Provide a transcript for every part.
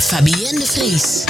Fabienne de Vries.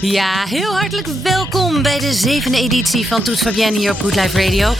Ja, heel hartelijk welkom bij de zevende editie van Toet Fabienne hier op Good Life Radio.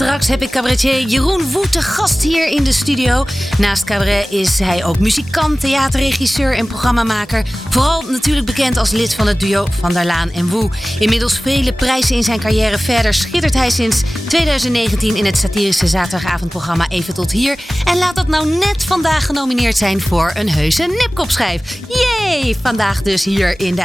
Straks heb ik cabaretier Jeroen Woet te gast hier in de studio. Naast cabaret is hij ook muzikant, theaterregisseur en programmamaker. Vooral natuurlijk bekend als lid van het duo Van der Laan en Woe. Inmiddels vele prijzen in zijn carrière verder schittert hij sinds 2019 in het satirische zaterdagavondprogramma Even tot hier. En laat dat nou net vandaag genomineerd zijn voor een heuse nipkopschijf. Jee! Vandaag dus hier in de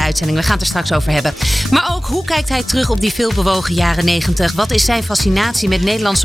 uitzending. We gaan het er straks over hebben. Maar ook hoe kijkt hij terug op die veelbewogen jaren 90? Wat is zijn fascinatie met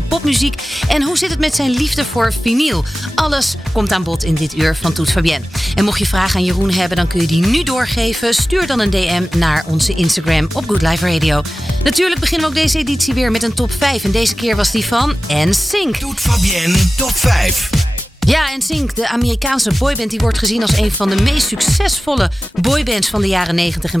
Popmuziek? En hoe zit het met zijn liefde voor vinyl? Alles komt aan bod in dit uur van Toet Fabienne. En mocht je vragen aan Jeroen hebben, dan kun je die nu doorgeven. Stuur dan een DM naar onze Instagram op Good Life Radio. Natuurlijk beginnen we ook deze editie weer met een top 5. En deze keer was die van NSYNC. Toet Fabienne top 5. Ja, en Sync, de Amerikaanse boyband, die wordt gezien als een van de meest succesvolle boybands van de jaren 90 en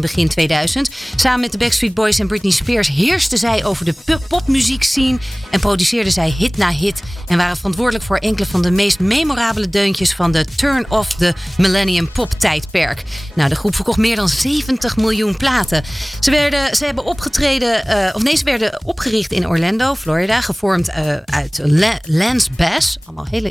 begin 2000. Samen met de Backstreet Boys en Britney Spears heerste zij over de popmuziek scene en produceerde zij hit na hit en waren verantwoordelijk voor enkele van de meest memorabele deuntjes van de turn of the millennium pop tijdperk. Nou, de groep verkocht meer dan 70 miljoen platen. Ze, werden, ze hebben opgetreden, uh, of nee, ze werden opgericht in Orlando, Florida, gevormd uh, uit La Lance Bass, allemaal hele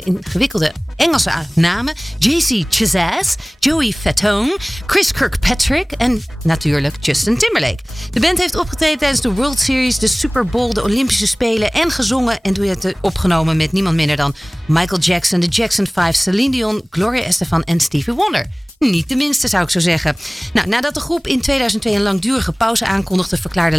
ingewikkelde Engelse namen. JC Chazaz, Joey Fatone, Chris Kirkpatrick en natuurlijk Justin Timberlake. De band heeft opgetreden tijdens de World Series, de Super Bowl, de Olympische Spelen en gezongen en duetten opgenomen met niemand minder dan Michael Jackson, de Jackson 5, Celine Dion, Gloria Estefan en Stevie Wonder. Niet de minste, zou ik zo zeggen. Nou, nadat de groep in 2002 een langdurige pauze aankondigde, verklaarde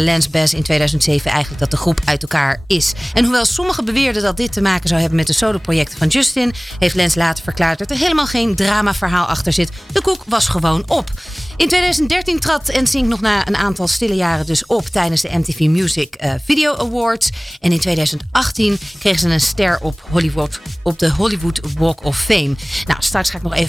Lance Bass in 2007 eigenlijk dat de groep uit elkaar is. En hoewel sommigen beweerden dat dit te maken zou hebben met de solo-projecten van Justin, heeft Lance later verklaard dat er helemaal geen dramaverhaal achter zit. De koek was gewoon op. In 2013 trad NSYNC nog na een aantal stille jaren dus op tijdens de MTV Music uh, Video Awards. En in 2018 kregen ze een ster op Hollywood, op de Hollywood Walk of Fame. Nou, straks ga ik nog even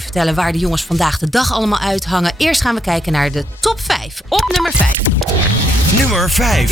vertellen waar de jongens vandaag de dag allemaal uithangen. Eerst gaan we kijken naar de top 5. Op nummer 5. Nummer 5.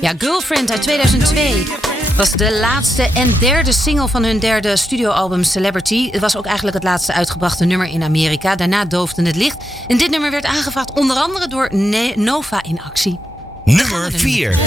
Ja, Girlfriend uit 2002 was de laatste en derde single van hun derde studioalbum Celebrity. Het was ook eigenlijk het laatste uitgebrachte nummer in Amerika. Daarna doofde het licht. En dit nummer werd aangevraagd onder andere door ne Nova in actie. Nummer 4.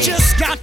Just got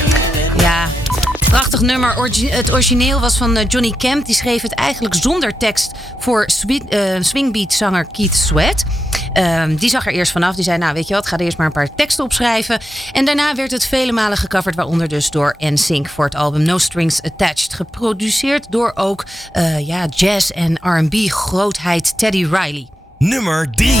Prachtig nummer. het origineel was van eh, Johnny Camp. Die schreef het eigenlijk zonder tekst voor uh, swingbeat-zanger Keith Sweat. Um, die zag er eerst vanaf. Die zei, nou weet je wat, ga er eerst maar een paar teksten opschrijven. En daarna werd het vele malen gecoverd, waaronder dus door NSYNC voor het album No Strings Attached. Geproduceerd door ook uh, ja, jazz en R&B grootheid Teddy Riley. Nummer 3.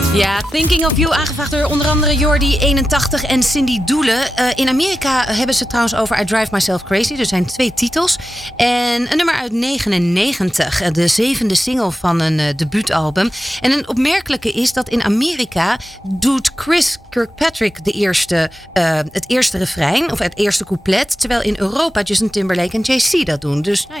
Ja, Thinking of You, aangevraagd door onder andere Jordi 81 en Cindy Doelen. Uh, in Amerika hebben ze trouwens over I Drive Myself Crazy. Er zijn twee titels. En een nummer uit 99, eh, de zevende single van een uh, debuutalbum. En een opmerkelijke is dat in Amerika doet Chris Kirkpatrick de eerste, uh, het eerste refrein, of het eerste couplet. Terwijl in Europa Justin Timberlake en JC dat doen. Dus nou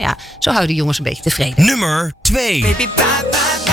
ja, zo houden de jongens een beetje tevreden. Nummer 2. Baby, bye, bye, bye.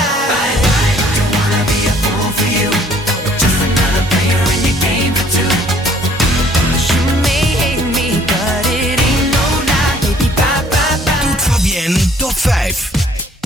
5.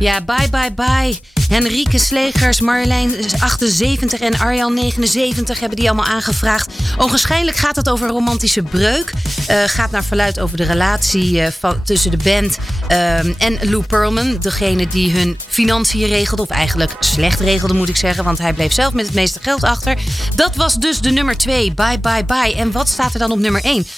Ja, bye bye bye. Henrike Slegers, Marjolein 78 en Arjan 79 hebben die allemaal aangevraagd. Onwaarschijnlijk gaat het over romantische breuk. Uh, gaat naar verluid over de relatie uh, van, tussen de band uh, en Lou Pearlman. Degene die hun financiën regelde. Of eigenlijk slecht regelde moet ik zeggen. Want hij bleef zelf met het meeste geld achter. Dat was dus de nummer 2. Bye bye bye. En wat staat er dan op nummer 1?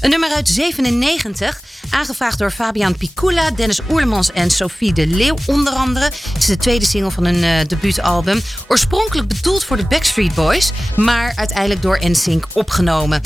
Een nummer uit 97. Aangevraagd door Fabian Picula, Dennis Oerlemans en Sophie de Leeuw onder andere. Het is de tweede single van een uh, debuutalbum. Oorspronkelijk bedoeld voor de Backstreet Boys, maar uiteindelijk door NSYNC opgenomen.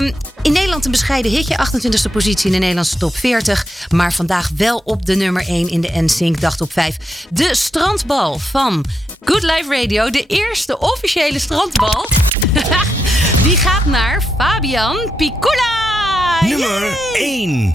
Um, in Nederland een bescheiden hitje, 28e positie in de Nederlandse top 40. Maar vandaag wel op de nummer 1 in de NSYNC dag top 5. De strandbal van Good Life Radio. De eerste officiële strandbal. Die gaat naar Fabian Picula. Nummer 1.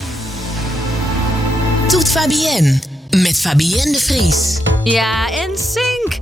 Toet Fabienne met Fabienne de Vries. Ja, en Sync.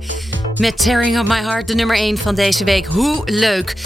Met Tearing Up My Heart, de nummer 1 van deze week. Hoe leuk.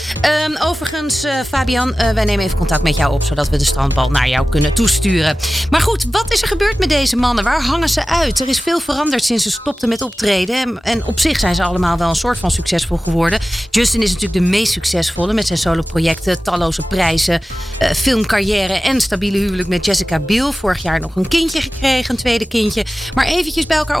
Um, overigens, uh, Fabian, uh, wij nemen even contact met jou op... zodat we de strandbal naar jou kunnen toesturen. Maar goed, wat is er gebeurd met deze mannen? Waar hangen ze uit? Er is veel veranderd sinds ze stopten met optreden. En op zich zijn ze allemaal wel een soort van succesvol geworden. Justin is natuurlijk de meest succesvolle... met zijn soloprojecten, talloze prijzen, uh, filmcarrière... en stabiele huwelijk met Jessica Biel. Vorig jaar nog een kindje gekregen, een tweede kindje. Maar eventjes bij elkaar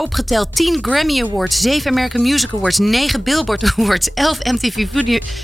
opgeteld. 10 Grammy Awards, 7 American Music Awards, 9 Billboard Awards, 11 MTV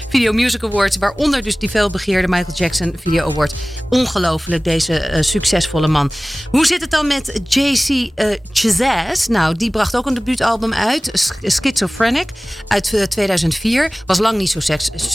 Video, Music Awards, waaronder dus die veelbegeerde Michael Jackson Video Award. Ongelooflijk, deze uh, succesvolle man. Hoe zit het dan met JC uh, Chazaz? Nou, die bracht ook een debuutalbum uit, Schizophrenic, uit uh, 2004. Was lang niet zo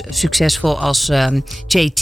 succesvol als um, JT.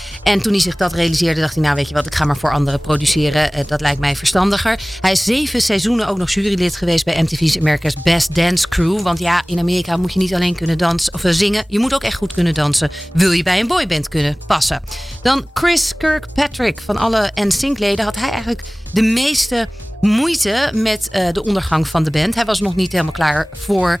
En toen hij zich dat realiseerde, dacht hij, nou weet je wat, ik ga maar voor anderen produceren. Dat lijkt mij verstandiger. Hij is zeven seizoenen ook nog jurylid geweest bij MTV's America's Best Dance Crew. Want ja, in Amerika moet je niet alleen kunnen dansen of zingen. Je moet ook echt goed kunnen dansen. Wil je bij een boyband kunnen passen. Dan Chris Kirkpatrick. Van alle NSYNC-leden had hij eigenlijk de meeste moeite met uh, de ondergang van de band. Hij was nog niet helemaal klaar voor.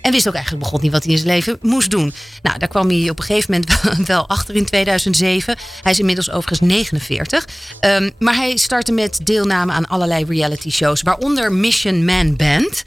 En wist ook eigenlijk begon niet wat hij in zijn leven moest doen. Nou, daar kwam hij op een gegeven moment wel achter in 2007. Hij is inmiddels overigens 49. Um, maar hij startte met deelname aan allerlei reality shows. Waaronder Mission Man Band.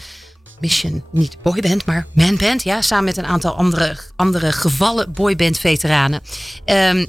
Mission, niet boyband, maar manband. Ja, samen met een aantal andere, andere gevallen boyband-veteranen. Um,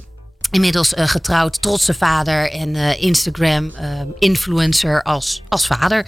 inmiddels uh, getrouwd, trotse vader en uh, Instagram-influencer uh, als, als vader.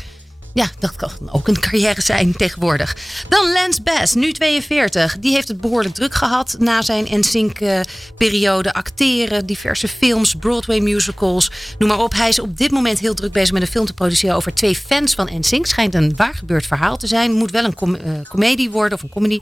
Ja, dat kan ook een carrière zijn tegenwoordig. Dan Lance Bass, nu 42. Die heeft het behoorlijk druk gehad na zijn NSYNC-periode. Acteren, diverse films, Broadway musicals, noem maar op. Hij is op dit moment heel druk bezig met een film te produceren over twee fans van NSYNC. Schijnt een waargebeurd verhaal te zijn. Moet wel een com comedie worden of een comedy.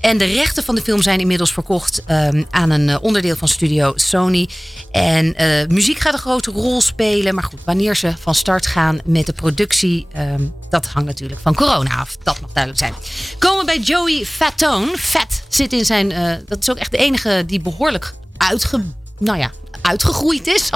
En de rechten van de film zijn inmiddels verkocht um, aan een onderdeel van studio Sony. En muziek gaat een grote rol spelen. Maar goed, wanneer ze van start gaan met de productie... Um, dat hangt natuurlijk van corona af. Dat mag duidelijk zijn. Komen we bij Joey Fatone. Fat zit in zijn... Uh, dat is ook echt de enige die behoorlijk uitge... Nou ja, uitgegroeid is.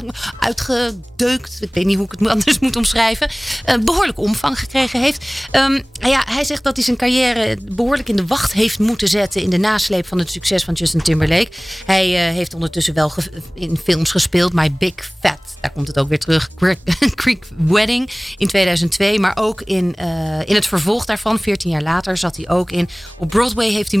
Uitgedeukt. Ik weet niet hoe ik het anders moet omschrijven. Uh, behoorlijk omvang gekregen heeft. Um, ja, hij zegt dat hij zijn carrière behoorlijk in de wacht heeft moeten zetten. In de nasleep van het succes van Justin Timberlake. Hij uh, heeft ondertussen wel in films gespeeld. My Big Fat. Daar komt het ook weer terug. Creek Wedding in 2002. Maar ook in, uh, in het vervolg daarvan. 14 jaar later zat hij ook in. Op Broadway heeft hij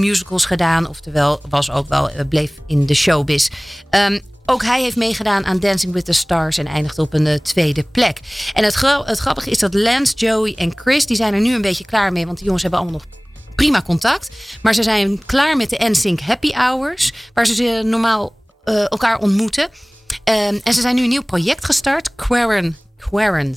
musicals gedaan. Oftewel was ook wel, bleef in de showbiz. Um, ook hij heeft meegedaan aan Dancing with the Stars en eindigt op een uh, tweede plek. En het, het grappige is dat Lance, Joey en Chris, die zijn er nu een beetje klaar mee. Want die jongens hebben allemaal nog prima contact. Maar ze zijn klaar met de NSYNC Happy Hours. Waar ze normaal uh, elkaar ontmoeten. Um, en ze zijn nu een nieuw project gestart. Quarren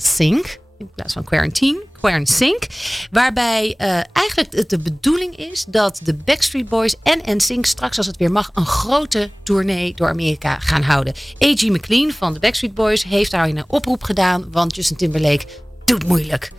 Sync. In plaats van Quarantine. Quarren Sync. Waarbij uh, eigenlijk de bedoeling is dat de Backstreet Boys en NSYNC straks als het weer mag een grote tournee door Amerika gaan houden. A.G. McLean van de Backstreet Boys heeft daar een oproep gedaan. Want Justin Timberlake doet moeilijk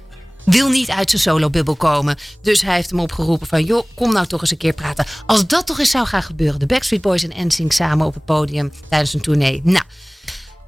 wil niet uit zijn solo-bubbel komen. Dus hij heeft hem opgeroepen van... joh, kom nou toch eens een keer praten. Als dat toch eens zou gaan gebeuren. De Backstreet Boys en NSYNC samen op het podium tijdens een tournee. Nou,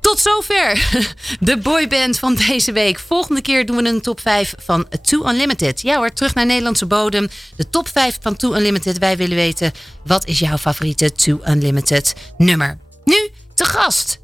tot zover de boyband van deze week. Volgende keer doen we een top 5 van Too Unlimited. Ja hoor, terug naar Nederlandse bodem. De top 5 van Too Unlimited. Wij willen weten, wat is jouw favoriete Too Unlimited nummer? Nu, te gast,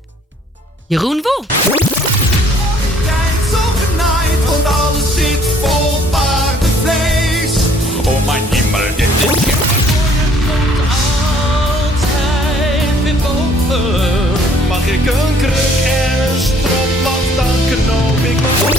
Jeroen Woe. und alles ik een kruk en een strop, want dan knoop ik me op.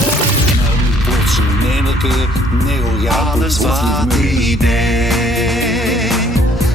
Plotseling neem ik een neel, ja, Alles wat idee,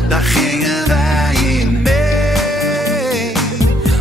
daar gingen wij in mee.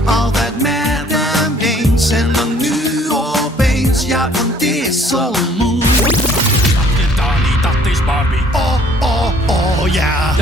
Altijd met hem eens en dan nu opeens, ja, want het is zo moe. Danny, dat is Barbie. Oh, oh, oh, ja.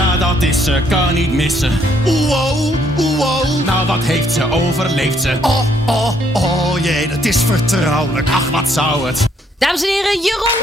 Dat is ze, kan niet missen. Oeh, oeh, Nou, wat heeft ze, overleeft ze? oh, oh, oh, jee, dat is vertrouwelijk. Ach, wat zou het? Dames en heren, Jeroen.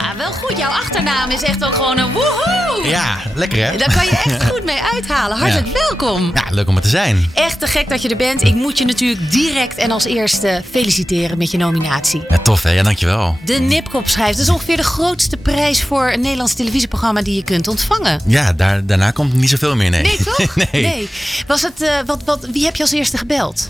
Ja, wel goed. Jouw achternaam is echt ook gewoon een woehoe. Ja, lekker hè? Daar kan je echt goed mee uithalen. Hartelijk welkom. Ja, leuk om er te zijn. Echt te gek dat je er bent. Ik moet je natuurlijk direct en als eerste feliciteren met je nominatie. Ja, tof hè? Ja, dankjewel. De Nipkop schrijft. Dat is ongeveer de grootste prijs voor een Nederlands televisieprogramma die je kunt ontvangen. Ja, daar, daarna komt niet zoveel meer, nee. Nee, toch? nee. Was het, eh, wat, wat, wie heb je als eerste gebeld?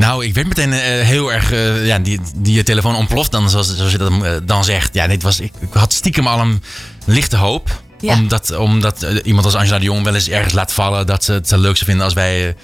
Nou, ik werd meteen eh, heel erg... eh, ja, die, die je telefoon ontploft dan, zoals, zoals je dat eh, dan zegt. Ja, dit was, ik, ik had stiekem al een lichte hoop. Ja. Omdat, omdat iemand als Angela de Jong wel eens ergens laat vallen... dat ze het zou leuk zou vinden als wij...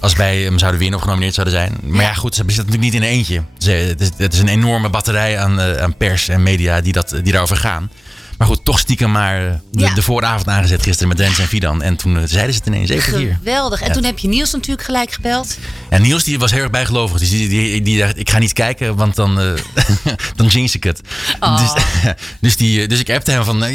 als wij hem zouden winnen of genomineerd zouden zijn. Maar ja, goed, ze zit natuurlijk niet in eentje. Ze, het, is, het is een enorme batterij aan, aan pers en media die, dat, die daarover gaan. Maar goed, toch stiekem maar eh, de, Ja. de vooravond aangezet gisteren met Rens en Fidan. En toen eh, zeiden ze het ineens, zeker hier. Geweldig. En Ja. toen heb je Niels natuurlijk gelijk gebeld. En Niels die was heel erg bijgelovig. Dus die, die, die dacht, ik ga niet kijken, want dan, eh dan jinx ik het. Oh. Dus, dus, die, dus ik appte hem van,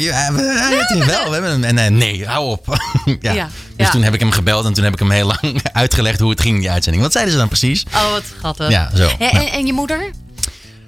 ja, we, hij wel. We hebben hem. En nee, hou op. ja. Ja, Dus toen heb ik hem gebeld en toen heb ik hem heel lang uitgelegd hoe het ging, die uitzending. Wat zeiden ze dan precies? Oh, wat schattig. Ja, zo. En, en, en je moeder?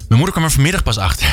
Mijn moeder kwam er vanmiddag pas achter.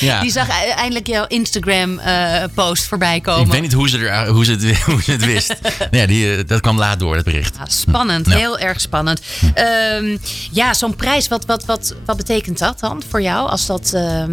ja. Die zag e- eindelijk jouw Instagram-post voorbij komen. Ik weet niet hoe ze, er, hoe ze, het, hoe ze het wist. Ja, die, eh, dat kwam laat door, het bericht. Ah, spannend, Ja. heel erg spannend. Ehm, ja, zo'n prijs, wat, wat, wat, wat betekent dat dan voor jou? Als dat, ehm,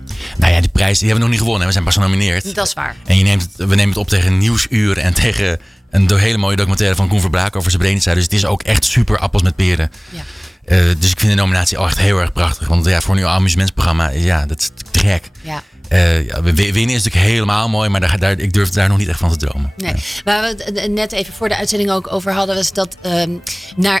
Nou ja, die prijs die hebben we nog niet gewonnen. We zijn pas genomineerd. dat is waar. En je neemt het, we nemen het op tegen Nieuwsuur en tegen een hele mooie documentaire van Koen Verbraak over Srebrenica. Dus het is ook echt super appels met peren. Ja. Eh, dus ik vind de nominatie al echt heel erg prachtig. Want ja, voor een nieuw amusementsprogramma, ja, dat is te gek. Ja. Eh, ja, we- winnen is natuurlijk helemaal mooi, maar daar, daar, ik durf daar nog niet echt van te dromen. Nee. Waar we het eh, net even voor de uitzending ook over hadden, was dat ehm, naar,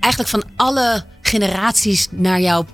eigenlijk van alle generaties naar jou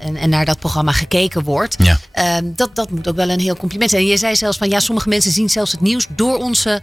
en, en naar dat programma gekeken wordt. Ja. Ehm, dat, dat moet ook wel een heel compliment zijn. En je zei zelfs van ja, sommige mensen zien zelfs het nieuws door onze.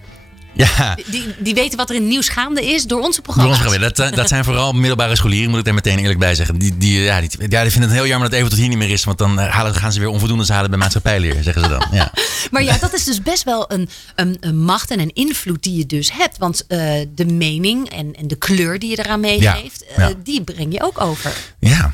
Ja, Die, die weten wat er in het nieuws gaande is door onze programma's. Dat, eh, dat zijn vooral middelbare scholieren, moet ik daar meteen eerlijk bij zeggen. Die, die, ja, die, ja, die vinden het heel jammer dat even tot hier niet meer is. Want dan eh, halen, gaan ze weer onvoldoende halen bij maatschappijleer, zeggen ze dan. Ja. Maar ja, dat is dus best wel een, een, een macht en een invloed die je dus hebt. Want eh, de mening en, en de kleur die je eraan meegeeft, Ja, die breng je ook over. Ja.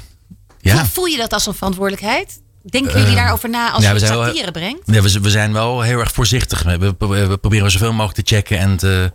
ja. Voel, voel je dat als een verantwoordelijkheid? Denken jullie daarover na als ja, je we zijn wel- satire brengt? Ja, we, we zijn wel heel erg voorzichtig. We, we, we proberen zoveel mogelijk te checken. En te, we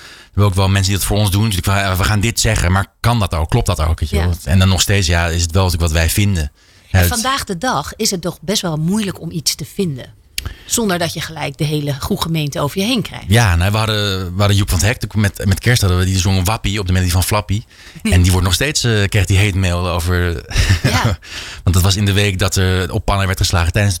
hebben ook wel mensen die dat voor ons doen. Dus van, we gaan dit zeggen, maar kan dat ook? Klopt dat ook? Ja. En dan nog steeds, ja, is het wel wat wij vinden. Ja, En het- vandaag de dag is het toch best wel moeilijk om iets te vinden. Zonder dat je gelijk de hele goede gemeente over je heen krijgt. Ja, nou, we, hadden, we hadden Joep van het Hek. Met, met kerst hadden we die zongen Wappie op de melodie van Flappy. En die wordt nog steeds, eh krijgt die hate mail over... Ja. Want dat was in de week dat er op pannen werd geslagen. Tijdens de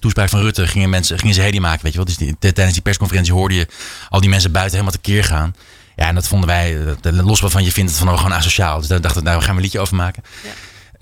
toespraak van Rutte gingen, mensen, gingen ze hedy maken, weet je wel. Dus die, tijdens die persconferentie hoorde je al die mensen buiten helemaal tekeer gaan. Ja, en dat vonden wij, eh, los van je vindt het van gewoon asociaal. Dus daar dachten we, nou, gaan we een liedje over maken.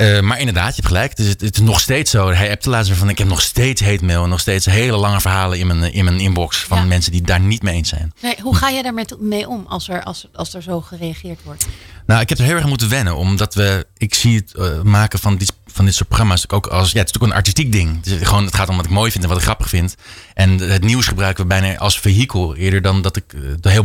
Eh, maar inderdaad, je hebt gelijk. Het is, het is nog steeds zo. Hij appte laatst weer van, ik heb nog steeds hate mail. En nog steeds hele lange verhalen in mijn, in mijn inbox. Van Ja. mensen die daar niet mee eens zijn. Nee, hoe ga je daarmee mee om als er, als, als er zo gereageerd wordt? Nou, ik heb er heel erg aan moeten wennen. Omdat we, ik zie het eh, maken van dit, van dit soort programma's ook als, ja, het is natuurlijk een artistiek ding. Het, is gewoon, het gaat om wat ik mooi vind en wat ik grappig vind. En het nieuws gebruiken we bijna als vehikel. Eerder dan dat ik eh, het heel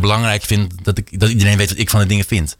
belangrijk vind dat, ik, dat iedereen weet wat ik van de dingen vind.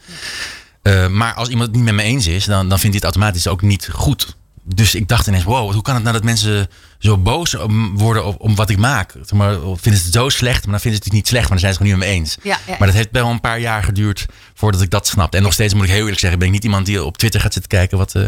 Eh, maar als iemand het niet met me eens is, dan, dan vindt hij het automatisch ook niet goed. Dus ik dacht ineens, wow, hoe kan het nou dat mensen zo boos worden op, om wat ik maak? Maar, vinden ze het zo slecht, maar dan vinden ze het niet slecht, maar dan zijn ze het gewoon niet met me eens. Ja, ja. Maar dat heeft wel een paar jaar geduurd voordat ik dat snapte. En nog steeds moet ik heel eerlijk zeggen, ben ik niet iemand die op Twitter gaat zitten kijken wat, eh,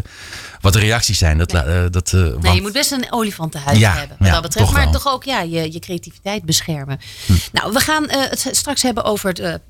wat de reacties zijn. Dat, la- eh, dat, eh, Nee, want- je moet best een olifantenhuis Ja, hebben. Wat ja, dat betreft. toch Maar wel. toch ook ja, je, je creativiteit beschermen. Nou, we gaan het straks hebben over het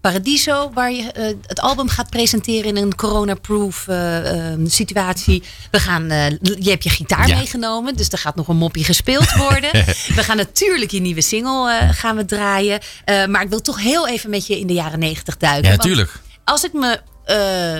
Paradiso. Waar je eh, het album gaat presenteren in een corona-proof eh, eh, situatie. We gaan, eh, je hebt je gitaar Ja. meegenomen. Dus er gaat nog een moppie gespeeld worden. we gaan natuurlijk je nieuwe single gaan we draaien. Maar ik wil toch heel even met je in de jaren negentig duiken. Ja, natuurlijk. als ik me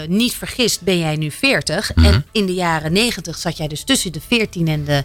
niet vergis, ben jij nu 40. Mhm. En in de jaren 90 zat jij dus tussen de 14 en de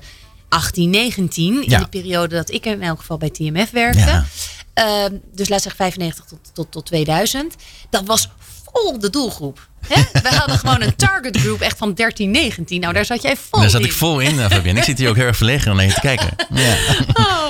18, 19. In Ja. de periode dat ik in elk geval bij TMF werkte. Ja. Ehm, dus laat zeggen 95 tot, tot, tot 2000. Dat was vol de doelgroep. Hè? We hadden gewoon een target group echt van 13, 19. Nou, daar zat jij vol Daar zat in. ik vol in, eh, Fabienne. Ik zit hier ook heel erg verlegen om naar je te kijken. Ja. Oh,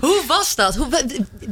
hoe was dat? Hoe,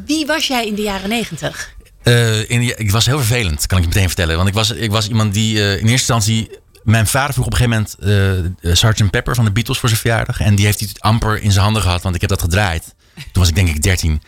wie was jij in de jaren 90? Eh, in, ik was heel vervelend, kan ik je meteen vertellen. Want ik was, ik was iemand die eh, in eerste instantie mijn vader vroeg op een gegeven moment eh Sgt. Pepper van de Beatles voor zijn verjaardag. En die heeft hij amper in zijn handen gehad, want ik heb dat gedraaid. Toen was ik denk ik 13.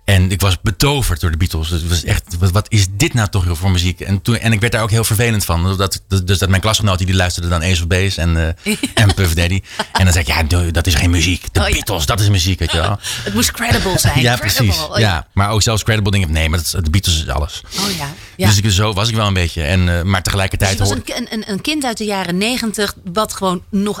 En ik was betoverd door de Beatles. Het was echt, wat, wat is dit nou toch voor muziek? En, toen, en ik werd daar ook heel vervelend van. Dat, dus dat mijn klasgenoten die luisterden dan Ace of Base en, en Puff Daddy. En dan zei ik, ja, dat is geen muziek. De Oh, ja. Beatles, dat is muziek, weet je wel. Het moest credible zijn. Ja, Credible. precies. Oh, Ja, maar ook zelfs credible dingen. Nee, maar dat, de Beatles is alles. Oh ja. Dus ik, zo was ik wel een beetje. En, eh, maar Dus tegelijkertijd je was hoor- een, een, een, kind uit de jaren negentig, wat gewoon nog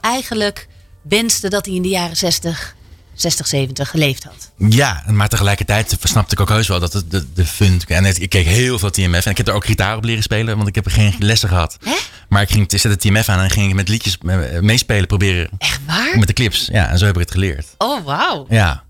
eigenlijk wenste dat hij in de jaren 60, 60, 70 geleefd had. Ja, maar tegelijkertijd snapte ik ook heus wel dat het de, de fun... En het- ik keek heel veel TMF en ik heb er ook gitaar op leren spelen, want ik heb er geen lessen gehad. Hè? Maar ik ging zette TMF aan en ging ik met liedjes eh, meespelen proberen. Echt waar? Met de clips. Ja, en zo heb ik het geleerd. Oh, wauw. Ja.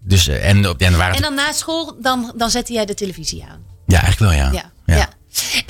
Dus, eh, en, op- en waren En dan na school, dan, dan zette jij de televisie aan. Ja, eigenlijk wel, ja. Ja. ja.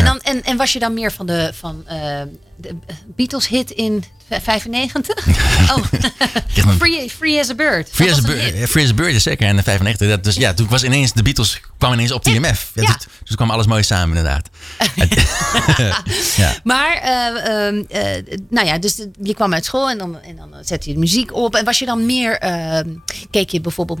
En, dan, en, en was je dan meer van de, van, eh, de Beatles hit in 95? Oh, free, free as a Bird. Free Dat as, a Bird. Free as a Bird is zeker. En de 95. Dat, dus ja, toen was ineens de Beatles kwam ineens op. Ja, Ja. Dus, dus toen kwam alles mooi samen inderdaad. ja. Maar, eh, ehm, eh, nou ja, dus je kwam uit school en dan, en dan zette je de muziek op. En was je dan meer, ehm, keek je bijvoorbeeld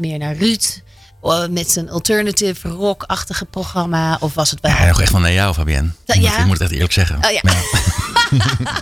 meer naar Ruud? Eh, met zijn alternative rock-achtige programma? Of was het wel Ja, nog echt wel naar jou, Fabienne. Ja. Ik moet, het echt eerlijk zeggen. Oh, ja.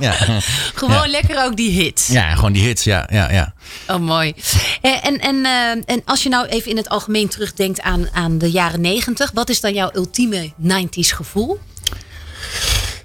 ja. gewoon lekker ook die hits? Ja, gewoon die hits, ja. ja, ja. Oh, mooi. Eh, En, en, eh, en als je nou even in het algemeen terugdenkt aan, aan de jaren negentig, wat is dan jouw ultieme 90s gevoel?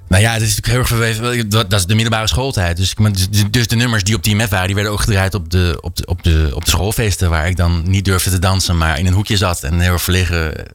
Nou ja, het is natuurlijk heel erg verweven. Dat, dat is de middelbare schooltijd. Dus, dus- dus de nummers die op TMF waren, die werden ook gedraaid op de, op, de, op, de, op de schoolfeesten. Waar ik dan niet durfde te dansen, maar in een hoekje zat en heel verlegen. eh,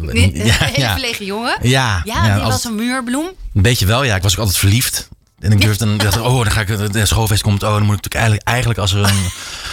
Een Ja, verlegen jongen? Ja, Ja, ja, die als- was een muurbloem. Een beetje wel, ja. Ik was ook altijd verliefd. En ik durfde dan, dacht, oh, dan ga ik, de schoolfeest komt, oh, dan moet ik natuurlijk eigenlijk, eigenlijk als er een,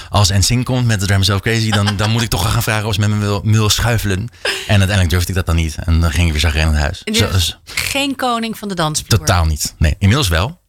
als NSYNC komt met de Drum Myself Crazy, dan, dan moet ik toch gaan vragen of ze met me wil, wil schuifelen. En uiteindelijk durfde ik dat dan niet. En dan ging ik weer zagrijnig naar huis. Zo, dus, geen koning van de dansvloer. totaal niet. Nee, inmiddels wel.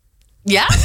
Ja?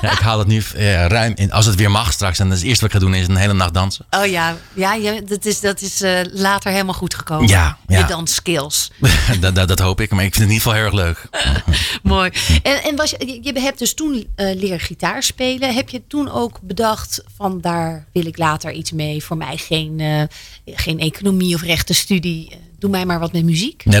Ja, ik haal dat nu eh, ruim in. Als het weer mag straks. En het eerste wat ik ga doen is een hele nacht dansen. Oh ja, ja dat is, dat is eh, later helemaal goed gekomen. Ja, ja. Je dansskills. dat, dat, dat hoop ik. Maar ik vind het in ieder geval heel erg leuk. Mooi. En, en was, je, je hebt dus toen eh leren gitaar spelen. Heb je toen ook bedacht van daar wil ik later iets mee. Voor mij geen, geen economie of rechtenstudie. Doe mij maar wat met muziek. Nee,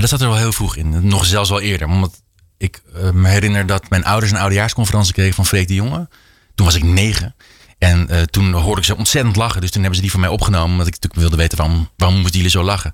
dat zat er wel heel vroeg in. Nog zelfs wel eerder. Omdat ik eh, me herinner dat mijn ouders een oudejaarsconferentie kregen van Freek de Jonge. Toen was ik negen. En eh, toen hoorde ik ze ontzettend lachen. Dus toen hebben ze die voor mij opgenomen. Omdat ik natuurlijk wilde weten waarom, waarom moeten jullie zo lachen.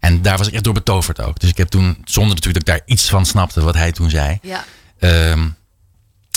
En daar was ik echt door betoverd ook. Dus ik heb toen, zonder natuurlijk dat ik daar iets van snapte wat hij toen zei. Ja. ehm,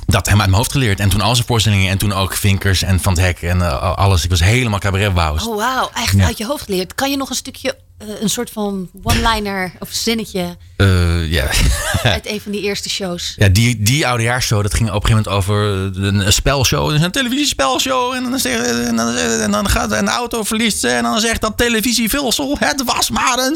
dat hem uit mijn hoofd geleerd. En toen al zijn voorstellingen. En toen ook Vinkers en Van het Hek en eh, alles. Ik was helemaal cabaretwous. Oh wauw, echt Ja. uit je hoofd geleerd. Kan je nog een stukje, een soort van one-liner of zinnetje Eh, ja. uit een van die eerste shows? Ja, die, die oudejaarsshow, dat ging op een gegeven moment over een, een spelshow. Dus een televisiespelshow. En dan, zeg, en, dan, en dan gaat een auto verliest. En dan zegt dat televisievulsel, het was maar een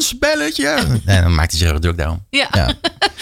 spelletje. En dan maakt hij zich erg druk daarom. Ja.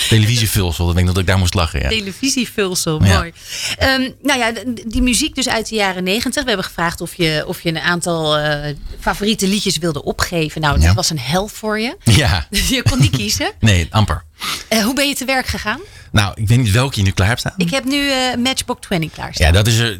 Televisievulsel, dat denk ik dat ik daar moest lachen. Ja. Televisievulsel, Ja. mooi. Ehm, nou ja, die muziek dus uit de jaren negentig. We hebben gevraagd of je, of je een aantal eh, favoriete liedjes wilde opgeven. Nou, dat Ja. was een hel voor je. ja, Dus je kon niet kiezen. nee, amper. Eh, hoe ben je te werk gegaan? Nou, ik weet niet welke je nu klaar hebt staan. Ik heb nu eh, Matchbox 20 klaarstaan. Ja, dat is er.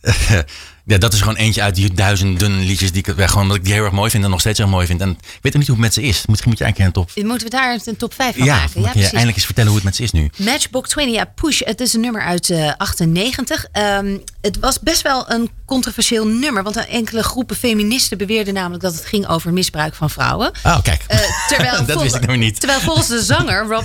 ja, dat is gewoon eentje uit die duizenden liedjes die ik ja, gewoon dat ik die heel erg mooi vind en nog steeds heel mooi vind. En ik weet ook niet hoe het met ze is. Misschien moet je eigenlijk een top. Moeten we daar een top 5 van Ja, maken? je eindelijk eens vertellen hoe het met ze is nu. Matchbox 20, ja, Push. Het is een nummer uit eh 98. Ehm, het was best wel een controversieel nummer. Want enkele groepen feministen beweerden namelijk dat het ging over misbruik van vrouwen. Oh, kijk. Eh, terwijl, dat vol- wist ik nog niet. terwijl volgens de zanger Rob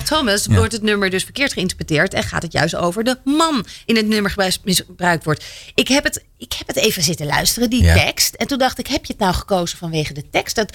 Thomas wordt het nummer dus verkeerd geïnterpreteerd. En gaat het juist over de man in het nummer misbruikt wordt. Ik heb het, ik heb het even zitten luisteren, die Ja. tekst. En toen dacht ik, heb je het nou gekozen vanwege de tekst? Dat,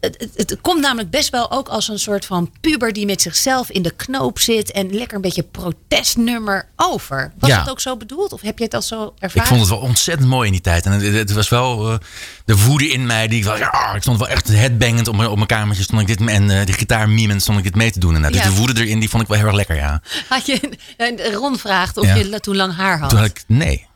het, het, het komt namelijk best wel ook als een soort van puber die met zichzelf in de knoop zit. En lekker een beetje protestnummer over. Was Ja. het ook zo bedoeld? Of heb je het al zo Ik ervaren? vond het wel ontzettend mooi in die tijd. En het, het was wel eh, de woede in mij. Die was, ja, ik stond wel echt headbangend op mijn, op mijn kamertje. Stond ik dit, en eh die gitaar mimend stond ik dit mee te doen. En, dus Ja. de woede erin, die vond ik wel heel erg lekker, ja. Had je, en Ron vraagt of je toen lang haar had. Toen had ik, nee.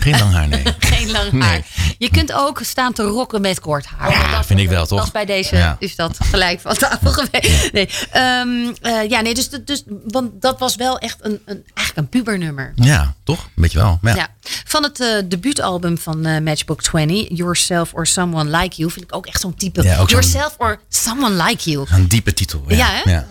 Geen lang haar, nee. Geen lang Nee. haar. Je kunt ook staan te rocken met kort haar. Ja, Dat- vind ik wel, toch? Dat bij deze Ja. is dat gelijk van tafel geweest. Nee, Ehm, eh, ja, nee dus, dus want dat was wel echt een, een, eigenlijk een pubernummer. Ja, toch? Een beetje wel. Ja. Ja. Van het eh, debuutalbum van eh, Matchbook 20, Yourself or Someone Like You, vind ik ook echt zo'n type. Ja, Yourself or Someone Like You. Een diepe titel. Ja, Ja, hè? Ja.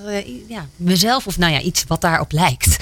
Ja, mezelf of nou ja, iets wat daarop lijkt.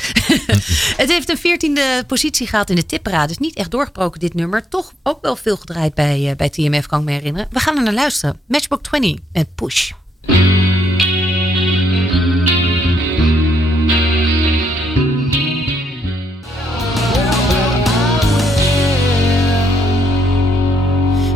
het heeft een veertiende positie gehad in de tipparade. Dus niet echt doorgebroken dit nummer. Toch ook wel veel gedraaid bij, eh, bij TMF, kan ik me herinneren. We gaan er naar luisteren. Matchbook 20 met Push.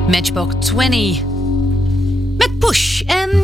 Matchbook 20 met Push. En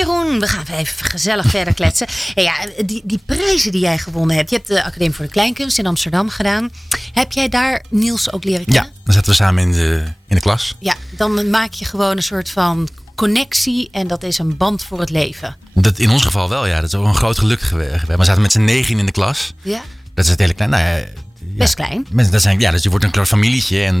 Jeroen, we gaan even gezellig verder kletsen. Hey, ja, die, die prijzen die jij gewonnen hebt. Je hebt de Academie voor de Kleinkunst in Amsterdam gedaan. Heb jij daar Niels ook leren ja, kennen? dan zaten we samen in de, in de klas. Ja, dan maak je gewoon een soort van connectie. En dat is een band voor het leven. Dat in ons geval wel, ja. Dat is ook een groot geluk geweest. We zaten met z'n negen in de klas. Ja, Dat is het hele klein. Nou ja, best klein. Mensen, dat zijn, ja, dus je wordt een klein familietje en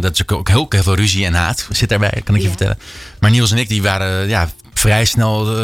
dat is ook heel, heel veel ruzie en haat zit daarbij, kan ik je Ja. vertellen. Maar Niels en ik, die waren ja, vrij snel,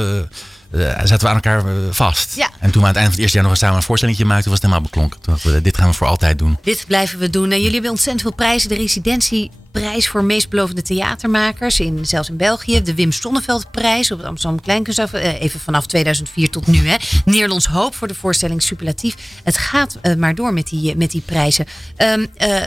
eh, zaten we aan elkaar eh, vast. Ja. En toen we aan het eind van het eerste jaar nog eens samen een voorstelling maakten, was het helemaal beklonken. Toen dachten we, dit gaan we voor altijd doen. Dit blijven we doen. En jullie hebben ontzettend veel prijzen. De residentieprijs voor meest belovende theatermakers. In, zelfs in België. De Wim Sonneveld-prijs op het Amsterdam Kleinkunst. eh, Even vanaf 2004 tot nu. Hè. Nederlands Hoop voor de voorstelling Superlatief. Het gaat maar door met die, met die prijzen. Ehm, eh,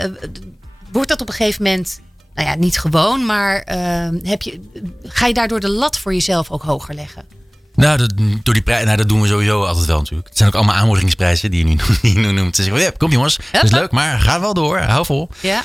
wordt dat op een gegeven moment... Nou ja, niet gewoon, maar ehm, heb je, ga je daardoor de lat voor jezelf ook hoger leggen? Nou, dat, door die prij- nou, dat doen we sowieso altijd wel natuurlijk. Het zijn ook allemaal aanmoedigingsprijzen die je nu, die je nu noemt. Ze zeggen, ja, kom jongens, dat is leuk, maar ga wel door, hou vol. Ja.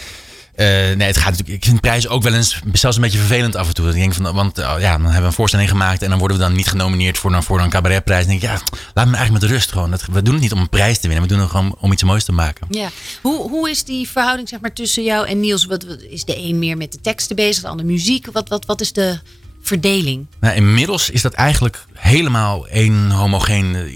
Eh, nee, het gaat natuurlijk. Ik vind prijzen ook wel eens zelfs een beetje vervelend af en toe. Ik denk van, want oh, ja, dan hebben we een voorstelling gemaakt en dan worden we dan niet genomineerd voor, voor een cabaretprijs. Dan denk ik, ja, laat me eigenlijk met rust gewoon. Dat, we doen het niet om een prijs te winnen, we doen het gewoon om iets moois te maken. Ja. Hoe, hoe is die verhouding zeg maar, tussen jou en Niels? Wat, wat- is de een meer met de teksten bezig, de ander muziek? Wat, wat, wat is de verdeling? Nou, inmiddels is dat eigenlijk helemaal één homogeen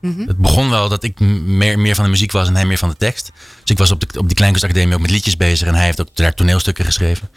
iets. Het begon wel dat ik meer, meer van de muziek was en hij meer van de tekst. Dus ik was op, de, op die Kleinkunstacademie ook met liedjes bezig en hij heeft ook daar toneelstukken geschreven.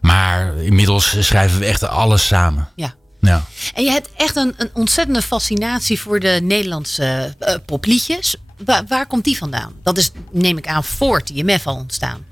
Maar inmiddels schrijven we echt alles samen. Ja. Ja. En je hebt echt een, een ontzettende fascinatie voor de Nederlandse eh, popliedjes. Waar, waar komt die vandaan? Dat is, neem ik aan, voor TMF al ontstaan.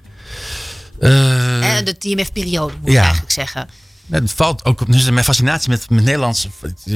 Eh, Eh, de TMF-periode, moet ik eigenlijk zeggen. Het valt ook op. Dus mijn fascinatie met, met Nederlands. eh,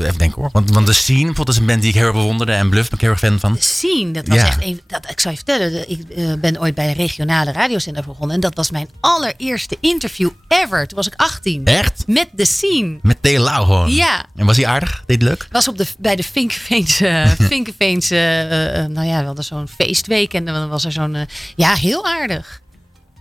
even denken hoor. Want, want de Scene bijvoorbeeld is een band die ik heel erg bewonderde. En Bluff ben ik heel erg fan van. Scene, dat was Ja. echt een. Dat, ik zal je vertellen, de- ik eh, ben ooit bij een regionale radiozender begonnen. En dat was mijn allereerste interview ever. Toen was ik 18. Echt? Met de Scene. Met Theo Lau gewoon. Ja. En was hij aardig? Deed het leuk? was op de, bij de Vinkeveense eh, eh, nou ja, we hadden zo'n feestweek en dan was er zo'n, ja, heel aardig.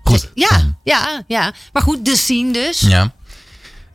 Goed. Ja, ja, ja. Maar goed, de scene dus. Ja.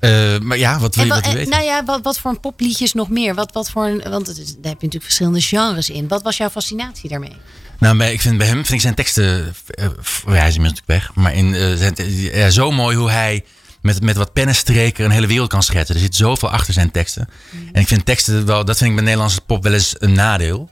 Eh, maar ja, wat wil je, wat, wat en, weten? nou ja, wat, wat voor een popliedjes nog meer? Wat, wat voor een, want daar heb je natuurlijk verschillende genres in. Wat was jouw fascinatie daarmee? Nou, bij, ik vind bij hem vind ik zijn teksten. eh, ja, hij is inmiddels natuurlijk weg. Maar in, eh, zijn, ja, zo mooi hoe hij met, met wat pennenstreken een hele wereld kan schetsen. Er zit zoveel achter zijn teksten. Mm. En ik vind teksten wel, dat vind ik bij Nederlandse pop wel eens een nadeel.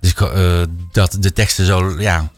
Dus dat de teksten zo, ja,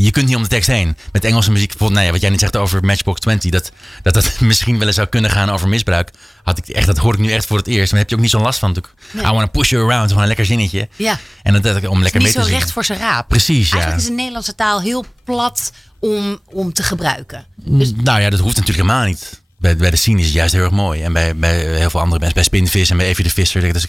je kunt niet om de tekst heen. Met Engelse muziek, bijvoorbeeld, nou ja, wat jij net zegt over Matchbox 20, dat, dat dat misschien wel eens zou kunnen gaan over misbruik. Had ik echt, dat hoor ik nu echt voor het eerst. Maar heb je ook niet zo'n last van natuurlijk. I wanna push you around, gewoon een lekker zinnetje. Ja. En dat, dat, om lekker Niet mee zo te zingen. recht voor zijn raap. Precies, ja. Eigenlijk is de Nederlandse taal heel plat om, om te gebruiken. Dus Nou ja, dat hoeft natuurlijk helemaal niet. Bij, bij de scene is het juist heel erg mooi. En bij, bij heel veel andere mensen, bij Spinvis en bij Evie de Visser, dat ze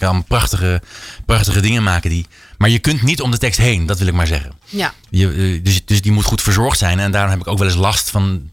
allemaal prachtige, prachtige dingen maken die. Maar je kunt niet om de tekst heen, dat wil ik maar zeggen. ja. Je, eh, dus, dus die moet goed verzorgd zijn. En daarom heb ik ook wel eens last van,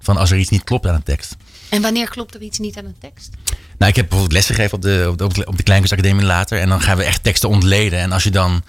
van als er iets niet klopt aan een tekst. En wanneer klopt er iets niet aan een tekst? Nou, ik heb bijvoorbeeld lesgegeven op de, op de, op de, op de Kleinkunstacademie later. En dan gaan we echt teksten ontleden. En als je dan...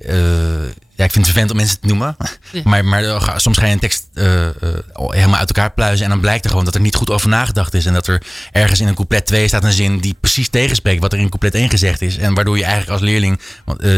eh, ja, ik vind het vervelend om mensen te noemen. Maar, maar eh, soms ga je een tekst eh, helemaal uit elkaar pluizen. En dan blijkt er gewoon dat er niet goed over nagedacht is. En dat er ergens in een couplet 2 staat een zin die precies tegenspreekt wat er in couplet 1 gezegd is. En waardoor je eigenlijk als leerling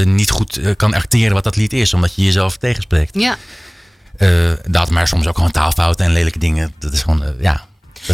niet goed kan acteren wat dat lied is. Omdat je jezelf tegenspreekt. Ja. Dat, maar soms ook gewoon taalfouten en lelijke dingen. Dat is gewoon, ja.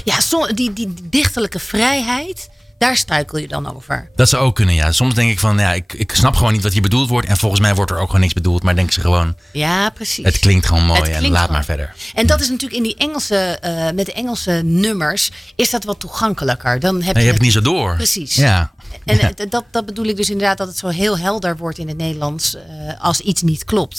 Ja, die, die, die dichterlijke vrijheid, Daar struikel je dan over. Dat zou ook kunnen, ja. Soms denk ik van, ja, ik, ik snap gewoon niet wat hier bedoeld wordt. En volgens mij wordt er ook gewoon niks bedoeld. Maar denken ze gewoon, Ja, precies. het klinkt gewoon mooi en laat gewoon. maar verder. En dat is natuurlijk in die Engelse, eh, met de Engelse nummers, is dat wat toegankelijker. Dan heb Nee, je, je hebt het niet zo door. Precies. Ja. En ja. eh, dat, dat bedoel ik dus inderdaad dat het zo heel helder wordt in het Nederlands eh, als iets niet klopt.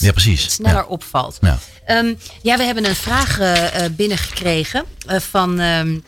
Ja, precies. Het sneller Ja. opvalt. Ja. Ehm, ja, we hebben een vraag eh, binnengekregen van ehm,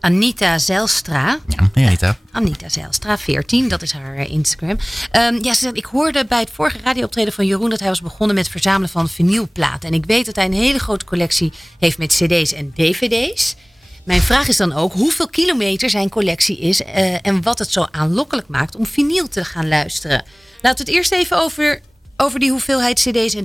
Anita Zijlstra. Ja, Rita. Anita Zijlstra, 14, dat is haar eh, Instagram. Ehm, ja, ze zegt, ik hoorde bij het vorige radiooptreden van Jeroen dat hij was begonnen met verzamelen van vinylplaten. En ik weet dat hij een hele grote collectie heeft met CD's en DVD's. Mijn vraag is dan ook hoeveel kilometer zijn collectie is eh, en wat het zo aanlokkelijk maakt om vinyl te gaan luisteren. Laten we het eerst even over, over die hoeveelheid CD's en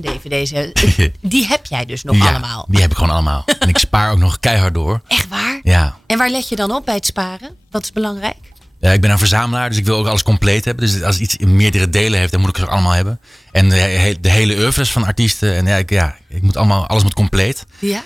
DVD's. Die heb jij dus nog Ja, allemaal. Die heb ik gewoon allemaal. En ik spaar ook nog keihard door. Echt waar? Ja. En waar let je dan op bij het sparen? Wat is belangrijk? Ja, ik ben een verzamelaar, dus ik wil ook alles compleet hebben. Dus als iets meerdere delen heeft, dan moet ik ze allemaal hebben. En de, he- de hele oeuvres van artiesten. En ja, ik, ja, ik moet allemaal, alles moet compleet. Ja.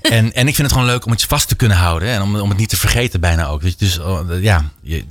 En, en ik vind het gewoon leuk om iets vast te kunnen houden. En om, om het niet te vergeten bijna ook. Dus, dus oh, ja, je,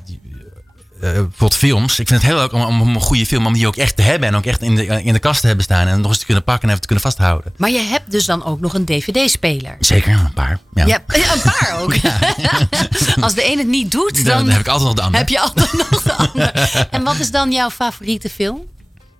bijvoorbeeld films. Ik vind het heel leuk om, om een goede film, om die ook echt te hebben. En ook echt in de, in de kast te hebben staan. En nog eens te kunnen pakken en even te kunnen vasthouden. Maar je hebt dus dan ook nog een DVD-speler. Zeker, een paar. Ja. Ja, een paar ook. Als de een het niet doet, Dan, dan heb ik altijd nog de andere. heb je altijd nog de ander. En wat is dan jouw favoriete film?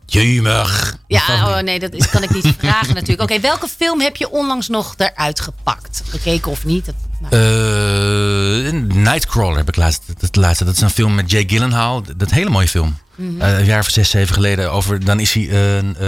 Jemig. Ja, oh nee, dat is, kan ik niet vragen natuurlijk. Oké, welke film heb je onlangs nog eruit gepakt? Gekeken of niet? Dat, Eh, Nightcrawler heb ik laatst. Dat, dat laatste. Dat is een film met Jay Gyllenhaal. Dat, hele mooie film. Mhm. Eh, een jaar of zes, zeven geleden. Over, dan is hij een. eh,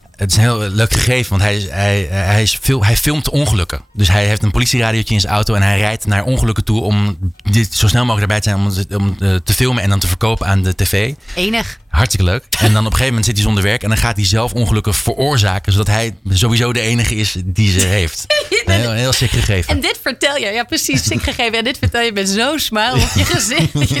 het is een heel leuk gegeven, want hij, hij, hij, is veel, hij filmt ongelukken. Dus hij heeft een politieradiootje in zijn auto en hij rijdt naar ongelukken toe om dit zo snel mogelijk erbij te zijn om, om eh, te filmen en dan te verkopen aan de tv. enig. Hartstikke leuk. En dan op een gegeven moment zit hij zonder werk en dan gaat hij zelf ongelukken veroorzaken, zodat hij sowieso de enige is die ze heeft. Een heel, heel sick gegeven. En dit vertel je, ja precies, ziek gegeven. En dit vertel je met zo'n smile op je gezicht. Dat je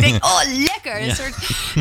denkt, oh lekker. Een soort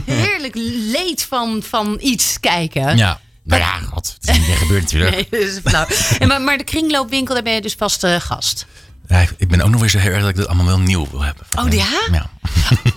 heerlijk leed van, van iets kijken. Ja. Nou ja, god, niet meer gebeurd natuurlijk. Nee, dat is flauw. En maar, maar de kringloopwinkel, daar ben je dus vast eh, gast. Ja, ik ben ook nog weer zo heel erg dat ik het allemaal wel nieuw wil hebben. Oh, ja? Ja,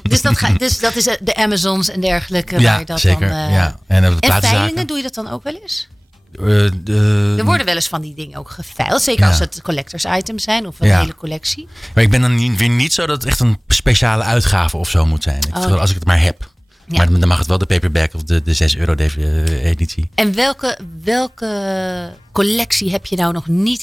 Dus dat, ga, dus dat is eh, de Amazons en dergelijke. waar ja je dat zeker. Dan, eh, ja. En, op de En platenzaken. veilingen, doe je dat dan ook wel eens? De- Er worden wel eens van die dingen ook geveild. Zeker Ja. als het collectors items zijn of een Ja. hele collectie. Maar ik ben dan niet, weer niet zo dat het echt een speciale uitgave of zo moet zijn. Ik Oh, als ik het maar heb. Ja. Maar dan mag het wel de paperback of de, de 6 euro DVD editie. En welke, welke collectie heb je nou nog niet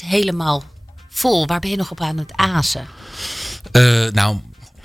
helemaal vol? Waar ben je nog op aan het azen? Eh, nou,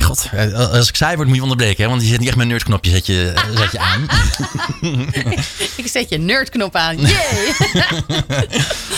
god, eh, als ik saai word moet je onderbreken. Hè? Want je zet niet echt mijn nerdknopje zet je, eh, zet je aan. Ik zet je nerdknop aan. Yay!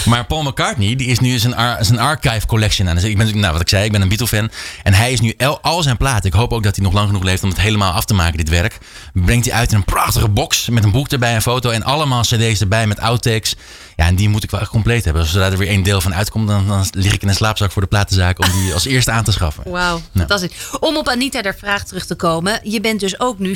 Maar Paul McCartney, die is nu zijn, ar- zijn archive collection aan. Dus ik ben, nou, wat ik zei, ik ben een Beatle-fan. En hij is nu el- al zijn platen. Ik hoop ook dat hij nog lang genoeg leeft om het helemaal af te maken, dit werk. Brengt hij uit in een prachtige box met een boek erbij, een foto en allemaal cd's erbij met outtakes. Ja, en die moet ik wel echt compleet hebben. Zodra er weer één deel van uitkomt, dan, dan lig ik in een slaapzak voor de platenzaak om die als eerste aan te schaffen. Wauw, fantastisch. Om op Anita der vraag terug te komen. Je bent dus ook nu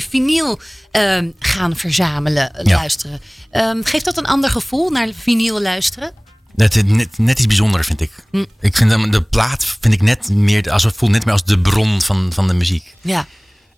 vinyl ehm, gaan verzamelen, Ja. luisteren. Ehm, geeft dat een ander gevoel naar vinyl luisteren? Net, net, net iets bijzonder, vind ik. Hm. Ik vind de plaat vind ik net meer, als het voelt net meer als de bron van, van de muziek. Ja.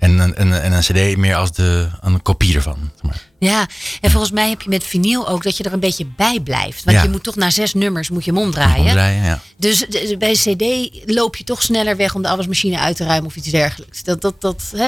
En, een- en, en een cd meer als de, een kopie ervan. zeg maar. Ja, en volgens mij heb je met vinyl ook dat je er een beetje bij blijft. Want Ja. je moet toch na zes nummers moet je hem omdraaien. Omdraaien, ja. Dus bij cd loop je toch sneller weg om de afwasmachine uit te ruimen of iets dergelijks. Dat, dat, dat, hè,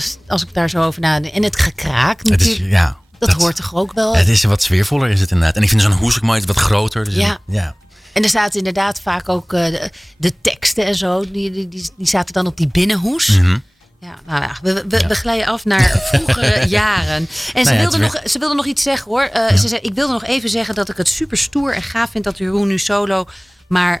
als ik daar zo over nadenk. En het gekraak Het is, natuurlijk, ja, dat, hoort toch ook wel. Het is wat sfeervoller is het inderdaad. En ik vind zo'n hoes ook mooi, wat groter. Dus Ja. ja. En er zaten inderdaad vaak ook eh, de, de teksten en zo. Die, die, die, die zaten dan op die binnenhoes. Mhm. Ja, nou ja, we, we, we glijden af naar vroegere jaren. En ze, Nou ja, wilde nog, ze wilde nog iets zeggen hoor. Eh, Ze zei, ik wilde nog even zeggen dat ik het super stoer en gaaf vind dat Jeroen nu solo, maar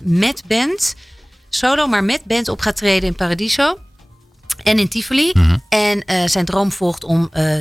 met band, solo, maar met band op gaat treden in Paradiso en in Tivoli. Mhm. En eh, zijn droom volgt om, eh,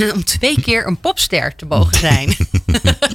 om twee keer een popster te mogen zijn.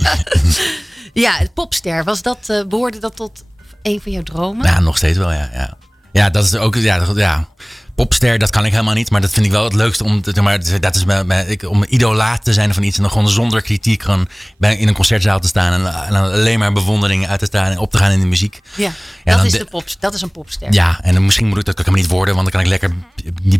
ja, popster, was dat, eh, behoorde dat tot een van jouw dromen? Ja, nog steeds wel, ja. Ja, ja dat is ook, ja, dat- ja. Popster, dat kan ik helemaal niet. Maar dat vind ik wel het leukste om, te, maar, dat is ik, om idolaat te zijn van iets. En dan gewoon zonder kritiek gewoon bij, in een concertzaal te staan. En, alleen maar bewondering uit te staan en op te gaan in de muziek. Ja, Ja, dat, is de- de pop, dat is een popster. Ja, en dan misschien moet ik dat kan ik helemaal niet worden. Want dan kan ik lekker die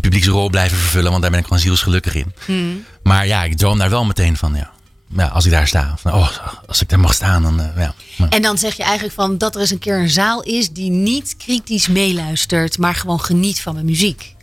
publieksrol blijven vervullen. Want daar ben ik gewoon zielsgelukkig in. Hmm. Maar ja, ik droom daar wel meteen van, ja. Ja, als ik daar sta. Van, oh, als ik daar mag staan, dan eh, ja. En dan zeg je eigenlijk van dat er eens een keer een zaal is die niet kritisch meeluistert, maar gewoon geniet van mijn muziek.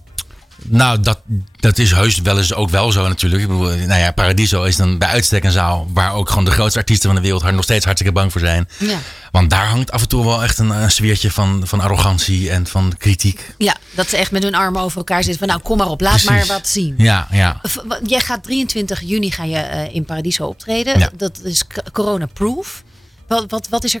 Nou, dat, dat is heus wel eens ook wel zo natuurlijk. Ik bedoel, nou ja, Paradiso is dan bij uitstek een zaal waar ook gewoon de grootste artiesten van de wereld er nog steeds hartstikke bang voor zijn. Ja. Want daar hangt af en toe wel echt een, een sfeertje van, van arrogantie en van kritiek. Ja, dat ze echt met hun armen over elkaar zitten van nou kom maar op, laat Precies. maar wat zien. Ja, ja. Jij gaat 23 juni ga je eh, in Paradiso optreden. Ja. Dat is corona-proof. Wat, wat, wat is er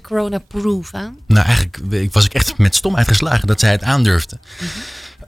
corona-proof aan? Nou, eigenlijk ik- was ik echt met stomheid geslagen dat zij het aandurfde.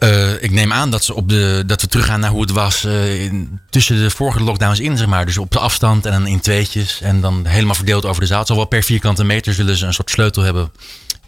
Eh, ik neem aan dat, ze op de, dat we teruggaan naar hoe het was eh, in- tussen de vorige lockdowns in, zeg maar. Dus op de afstand en dan in tweetjes. En dan helemaal verdeeld over de zaal. Het zal wel per vierkante meter zullen ze een soort sleutel hebben.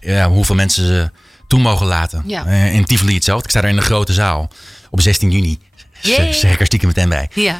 Ja, hoeveel mensen ze toe mogen laten. Ja. Eh, in Tivoli hetzelfde. Ik sta daar in de grote zaal op 16 juni. Zeg ik er stiekem meteen bij. Ja.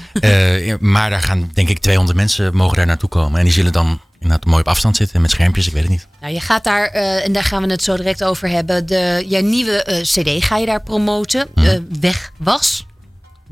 Maar daar gaan denk ik 200 mensen mogen daar naartoe komen. En die zullen dan inderdaad mooi op afstand zitten met schermpjes. Ik weet het niet. Nou, je gaat daar, eh, en daar gaan we het zo direct over hebben. De, jouw nieuwe eh, CD ga je daar promoten. Eh, weg was.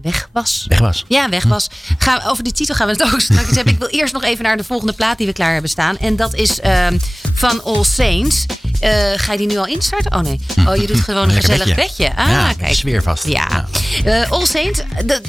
Weg was. Weg was. Ja, weg was. Gaan, we- over de titel gaan we het ook straks hebben. Ik wil eerst nog even naar de volgende plaat die we klaar hebben staan. En dat is ehm, van All Saints. Eh, ga je die nu al instarten? Oh nee. Oh, je doet gewoon een gezellig bedje. bedje. Ah, Ja, kijk. sfeer vast. Ja. Eh, All Saints. de-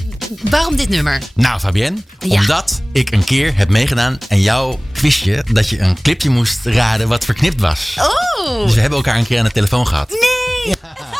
waarom dit nummer? Nou, Fabienne, Ja. omdat ik een keer heb meegedaan en jouw quizje dat je een clipje moest raden wat verknipt was. Oh! Dus we hebben elkaar een keer aan de telefoon gehad. Nee! Lachen.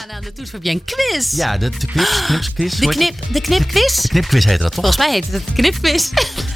Je hebt meegedaan aan de Toets Fabienne quiz. Ja, de, de knips, knips, quiz. De, knip, de knipquiz? De knipquiz heette dat toch? Volgens mij heet het de knipquiz.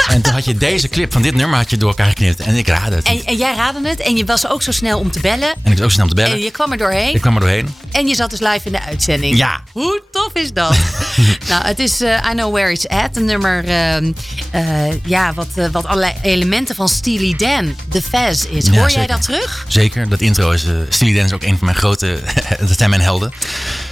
En toen had je deze clip van dit nummer had je door elkaar geknipt. En ik raadde het. En, en jij raadde het en je was ook zo snel om te bellen. En ik was ook snel om te En bellen. je kwam er doorheen. Ik kwam er doorheen. En je zat dus live in de uitzending. Ja. Hoe tof is dat? nou, het is eh, I Know Where It's At. Een nummer ehm, eh, ja, wat, eh, wat allerlei elementen van Steely Dan, The Faz is. Ja, Hoor jij dat terug? Zeker, dat intro is. Steely Dan is ook een van mijn grote. dat zijn mijn helden.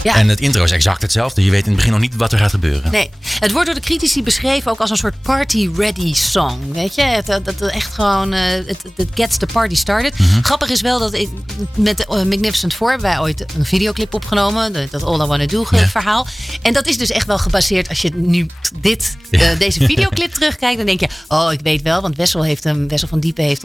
Ja. En het intro is exact hetzelfde. Je weet in het begin nog niet wat er gaat gebeuren. Nee, het wordt door de critici beschreven ook als een soort party-ready song. Weet je, het, dat, dat echt gewoon, het, het gets the party started. Mhm. Grappig is wel dat ik, met Magnificent Four hebben wij ooit een videoclip opgenomen. de- Dat All I Wanna Do Ja. verhaal. En dat is dus echt wel gebaseerd, als je nu dit, Ja. eh, deze videoclip terugkijkt, dan denk je, oh ik weet wel, want Wessel, heeft hem, Wessel van Diepen heeft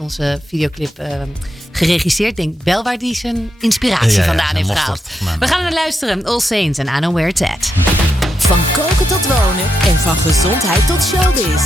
onze videoclip eh, geregisseerd. Ik denk wel waar hij zijn inspiratie Ja, ja, vandaan heeft gehaald. We gaan naar luisteren. All Saints en I Know Where It's At. Van koken tot wonen en van gezondheid tot showbiz.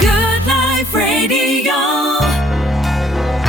Good Life Radio.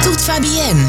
Toet Fabienne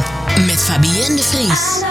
met Fabienne de Vries.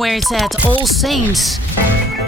Where it's at, All Saints.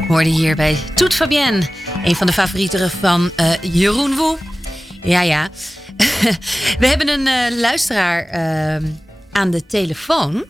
Hoorde hier bij Toet Fabienne. Een van de favorieten van eh, Jeroen Woe. Ja, ja. We hebben een eh, luisteraar eh, aan de telefoon.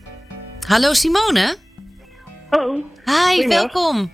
Hallo Simone. Oh, Hi, welkom.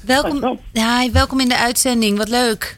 Welkom, hi, welkom in de uitzending. Wat leuk.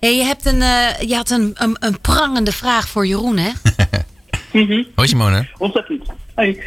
Hey, je, hebt een, eh, je had een, een, een prangende vraag voor Jeroen, hè? Hoi Simone. ontzettend. Hey.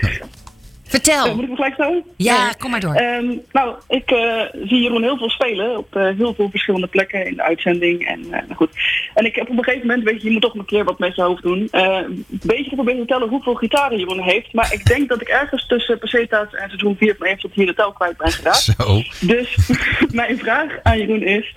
Vertel. Moet ik me gelijk staan? Ja, kom maar door. Ehm, nou, ik eh, zie Jeroen heel veel spelen op eh, heel veel verschillende plekken in de uitzending. En, eh, nou goed. en ik heb op een gegeven moment, weet je, je moet toch een keer wat met zijn hoofd doen. eh, een beetje geprobeerd te tellen hoeveel gitaren Jeroen heeft. Maar ik denk dat ik ergens tussen Pesetas en seizoen 4 van 1 tot hier de tel kwijt ben geraakt. Zo. Dus mijn vraag aan Jeroen is: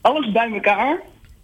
alles bij elkaar,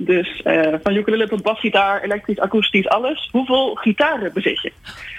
dus eh, van ukulele tot basgitaar, elektrisch, akoestisch, alles. Hoeveel gitaren bezit je?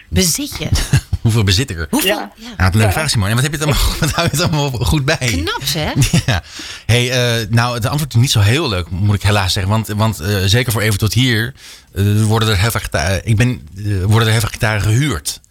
Bezit je? Hoeveel bezit ik er? Hoeveel? Ja. Ja. Wat een leuke vraag Simone. En wat heb je het allemaal, wat hou je het allemaal goed bij? Knap, hè? Ja. Hey, eh, nou, het antwoord is niet zo heel leuk, moet ik helaas zeggen. Want, want eh, zeker voor even tot hier worden er heel veel gitaren, ik ben, worden er heel veel gitaren gehuurd.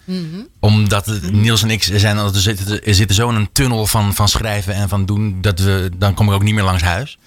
Omdat het- Niels en ik zijn, er zitten, er zitten zo in een tunnel van, van schrijven en van doen, dat we, dan kom ik ook niet meer langs huis.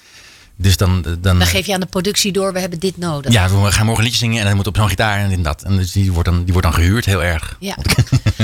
Dus dan, dan, Dan geef je aan de productie door, we hebben dit nodig. ja, we gaan morgen een liedje zingen en dan moet op zo'n gitaar en dit en dat. En dus die wordt dan, die wordt dan gehuurd, heel erg. Ja.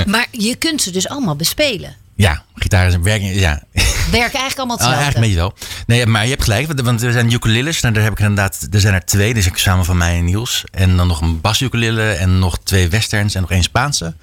maar je kunt ze dus allemaal bespelen. Ja, gitaar is een werking. Ja. Werken eigenlijk allemaal Ah, hetzelfde. eigenlijk een beetje wel. Nee, maar je hebt gelijk, want- er zijn ukuleles. Nou, daar heb ik inderdaad, er zijn er twee. Dus ik samen van mij en Niels. En dan nog een basukulele en nog twee westerns en nog één Spaanse.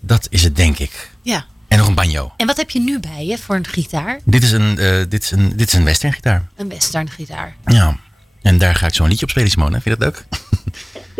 Dat is het, denk ik. Ja. En nog een banjo. En wat heb je nu bij je voor een gitaar? Dit is een, eh, dit is een, dit is een western gitaar. Een western gitaar. Ja. En daar ga ik zo'n liedje op spelen, Simone. Vind je dat leuk?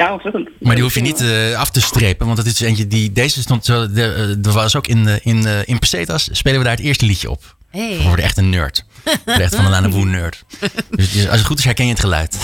Ja, ontzettend. Maar die hoef je niet eh, af te strepen. Want dat is eentje die... Deze stond zo... De, eh, er was ook in, in, eh, in Pesetas spelen we daar het eerste liedje op. Hey. We worden echt een nerd. We worden echt van een Lana Woe nerd. Dus, dus als het goed is herken je het geluid.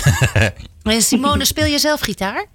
Simone, speel je zelf gitaar?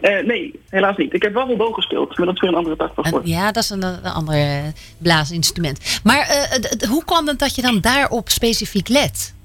Eh, nee, helaas niet. Ik heb wel wel gespeeld, maar dat is weer een andere tak van ja, dat is een, een ander eh, blaasinstrument. Maar eh, hoe kwam het dat je dan daarop specifiek let?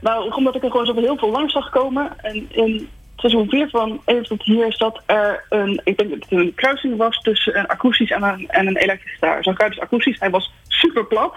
Nou, omdat ik er gewoon zo heel veel langs zag komen. En in seizoen 4 van Even tot hier zat er een, ik denk dat het een kruising was tussen een akoestisch en een, en een elektrische gitaar. Zo'n kruis akoestisch, hij was super plat.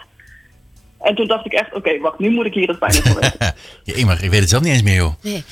En toen dacht ik echt, oké, wacht, nu moet ik hier het pijn voor weten. Ja, maar ik weet het zelf niet eens meer, joh. Nee.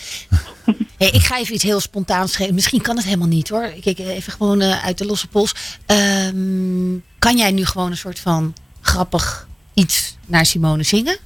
Hey, ik ga even iets heel spontaans geven. Misschien kan het helemaal niet hoor. Ik kijk even gewoon eh, uit de losse pols. Ehm, kan jij nu gewoon een soort van grappig iets naar Simone zingen?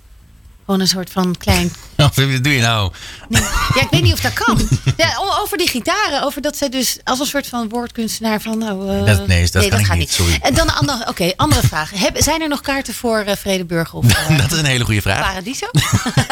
Gewoon een soort van klein. Wat doe je nou? Ja, ik weet niet of dat kan. Ja, over die gitaren. Over dat zij dus als een soort van woordkunstenaar van. Nou, eh, Dat- nee, dat kan ik gaat niet, sorry. En dan een andere, oké, andere vraag. Heb, zijn er nog kaarten voor eh, Vredeburg of eh, Dat is een hele goede vraag. Paradiso?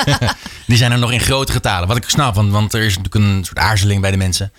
Die zijn er nog in grote getalen. Wat ik snap, want, want er is natuurlijk een soort aarzeling bij de mensen.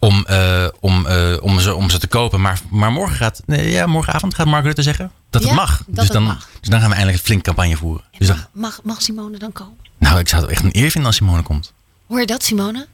Om, eh, om, eh, om, ze, om ze te kopen. Maar, maar morgen gaat, nee, ja, morgenavond gaat Mark Rutte zeggen dat het mag. dat dus, het dan, mag. dus dan gaan we eindelijk een flink campagne voeren. Dus dan, Mag, mag Simone dan komen? nou, ik zou het echt een eer vinden als Simone komt. Hoor je dat, Simone?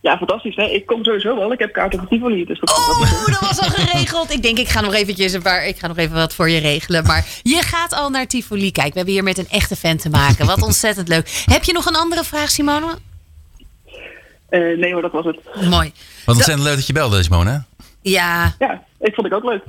Ja, fantastisch. Hè? Ik kom sowieso wel. Ik heb kaarten voor Tivoli. Dus dat, Oh, dat was al geregeld. Ik denk, ik ga nog eventjes een paar, ik ga nog even wat voor je regelen. Maar je gaat al naar Tivoli. Kijk, we hebben hier met een echte fan te maken. Wat ontzettend leuk. Heb je nog een andere vraag, Simone? Eh, nee hoor, dat was het. Mooi. Wat ontzettend leuk dat je belde, Simone. Ja, Ja, ik vond ik ook leuk.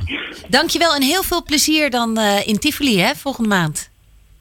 dankjewel en heel veel plezier dan eh, in Tivoli, hè, volgende maand.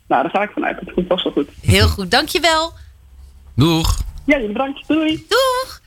Nou, daar ga ik vanuit. Het komt vast wel goed. Heel goed, dankjewel. Doeg. Ja, bedankt. Doei. Doeg!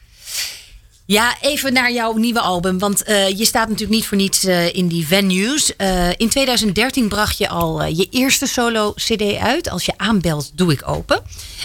Ja, even naar jouw nieuwe album. Want eh, je staat natuurlijk niet voor niets eh, in die venues. Eh, in 2013 bracht je al je eerste solo-CD uit. Als je aanbelt, doe ik open.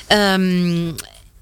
Ehm,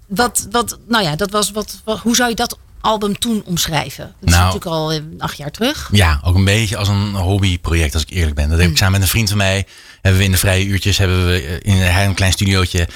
wat, wat, nou ja, dat was wat, wat- hoe zou je dat album toen omschrijven? Dat is Nou. natuurlijk al eh, acht jaar terug. Ja, ook een beetje als een hobbyproject, als ik eerlijk ben. Dat heb ik samen met een vriend van mij. Hebben we in de vrije uurtjes, hebben we eh, in een klein studiootje,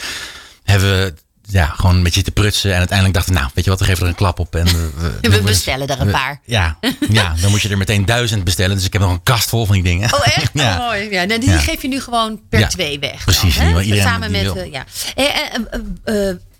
hebben we ja, gewoon een beetje te prutsen. En uiteindelijk dachten nou, weet je wat, we geven er een klap op. En we, We bestellen er een we- paar. Ja, ja, dan moet je er meteen duizend bestellen. Dus ik heb nog een kast vol van die dingen. Oh, echt? Ja. Oh, mooi. Ja, nou, die Ja. geef je nu gewoon per Ja, twee weg. precies, dan, hè? die wil iedereen Samen met. wil. ja.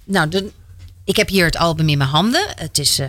Nou, de, ik heb hier het album in mijn handen. Het is eh,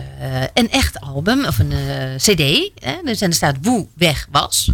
een echt album, of een eh, CD. Hè? Dus, en er staat Woe Weg Was.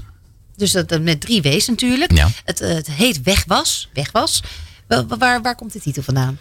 Dus dat, dat met drie W's natuurlijk. Ja. Het, eh, het heet Weg Was. Weg Was. Waar, waar komt de titel vandaan?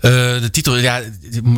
De titel, ja,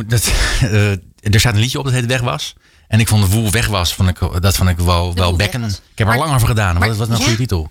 dat, er staat een liedje op dat heet Weg was. En ik vond de Woel Weg was, vond ik, dat vond ik wel, wel Woel bekken. Weg Was. Ik heb er Maar- lang over gedaan. maar- Wat was een ja? goede titel?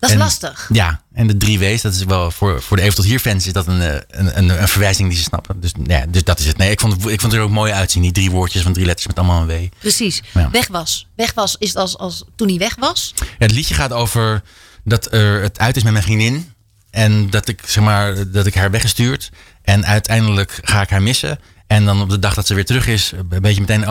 Dat is En- lastig. Ja, en de drie W's, dat is wel voor, voor de Even tot hier fans is dat een, eh, een, een, een verwijzing die ze snappen. Dus, ja, dus dat is het. Nee, ik vond, het, ik vond het er ook mooi uitzien. Die drie woordjes van drie letters met allemaal een W. Precies. Ja. Weg Was. Weg Was is het als, als toen hij weg was. Ja, het liedje gaat over dat er het uit is met mijn vriendin. En dat ik, zeg maar, dat ik haar weggestuurd. En uiteindelijk ga ik haar missen. En dan op de dag dat ze weer terug is, een beetje meteen,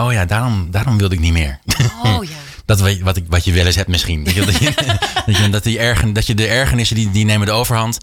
oh ja, daarom, daarom wilde ik niet meer. Oh ja. Dat wat, wat, ik, wat je wel eens hebt misschien. Dat je, dat je, dat die ergen, dat je de ergernissen die, die nemen de overhand.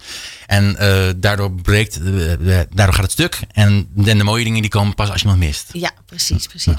En eh, daardoor breekt, eh, daardoor gaat het stuk. En, en de mooie dingen die komen pas als je iemand mist. Ja, precies, precies.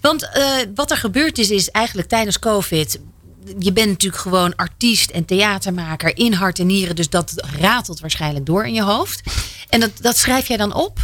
Want wat er gebeurd is, is eigenlijk tijdens COVID. Je bent natuurlijk gewoon artiest en theatermaker in hart en nieren. Dus dat ratelt waarschijnlijk door in je hoofd. En dat, dat schrijf jij dan op?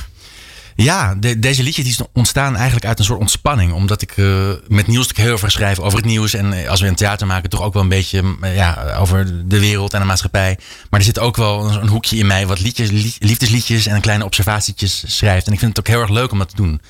Ja, de- deze liedjes die ontstaan eigenlijk uit een soort ontspanning. Omdat ik eh, met natuurlijk heel veel schrijf over het nieuws. En eh, als we een theater maken, toch ook wel een beetje eh, ja, over de wereld en de maatschappij. Maar er zit ook wel een, een hoekje in mij wat liedjes, lie- liefdesliedjes en kleine observatietjes schrijft. En ik vind het ook heel erg leuk om dat te doen.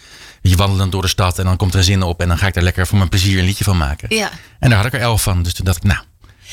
Je wandelen door de stad en dan komt er een zin op. En dan ga ik daar lekker voor mijn plezier een liedje van maken. Ja. En daar had ik er elf van. Dus toen dacht ik, nou,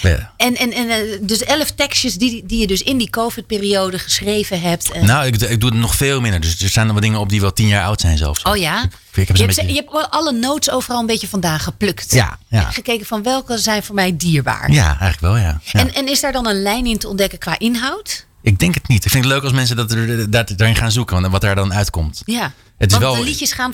Ja. En, en, en eh, dus elf tekstjes die, die je dus in die COVID-periode geschreven hebt. En- Nou, ik, ik doe het nog veel minder. Dus er zijn nog wat dingen op die wel tien jaar oud zijn zelfs. oh ja? Ik heb Je hebt, beetje- je hebt wel alle notes overal een beetje vandaan geplukt. Ja, ja. En gekeken van welke zijn voor mij dierbaar. Ja, eigenlijk wel, ja. ja. En, en is daar dan een lijn in te ontdekken qua inhoud? ik denk het niet. Ik vind het leuk als mensen dat er, dat, daarin gaan zoeken. Wat daar dan uitkomt. Ja. Het is Want wel- de liedjes gaan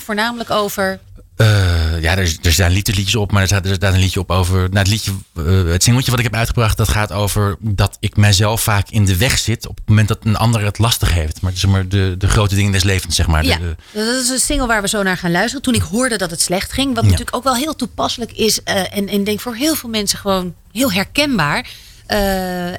voornamelijk over... Eh, ja, er, er staan liedjes op, maar er staat, er staat een liedje op over. Nou, het, liedje, eh, het singeltje wat ik heb uitgebracht, dat gaat over dat ik mijzelf vaak in de weg zit. op het moment dat een ander het lastig heeft. Maar, zeg maar de, de grote dingen des levens, zeg maar. Ja, de- dat is een single waar we zo naar gaan luisteren. Toen ik hoorde dat het slecht ging. Wat Ja. natuurlijk ook wel heel toepasselijk is. eh, en, en ik denk voor heel veel mensen gewoon heel herkenbaar.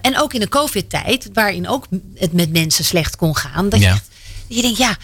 En ook in de COVID-tijd, waarin ook het met mensen slecht kon gaan. Dat Ja. je, dat je denkt, ja,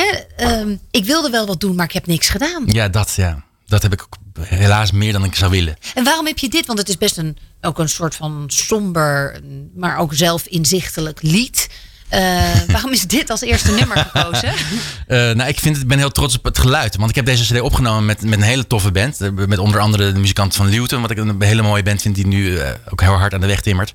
hè, ehm, ik wilde wel wat doen, maar ik heb niks gedaan. ja, dat, ja. Dat heb ik ook helaas meer dan ik zou willen. En waarom heb je dit? Want het is best een, ook een soort van somber, maar ook zelf inzichtelijk lied. Eh, waarom is dit als eerste nummer gekozen? Eh, nou, ik vind het, ik ben heel trots op het geluid. Want ik heb deze CD opgenomen met, met een hele toffe band. Eh, Met onder andere de muzikant van Luton. Wat ik een hele mooie band vind, die nu ook heel hard aan de weg timmert.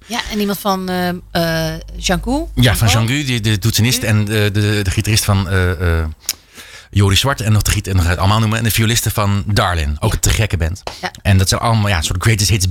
Ja, en iemand van eh Jean-Gu? Ja, van? Jean-Gu, die- de toetsenist en de, de, de gitarist van Joris Zwart. En nog de en nog het allemaal noemen. En de violisten van Darlin. Ook een te gekke band. Ja. En dat zijn allemaal ja, een soort greatest hits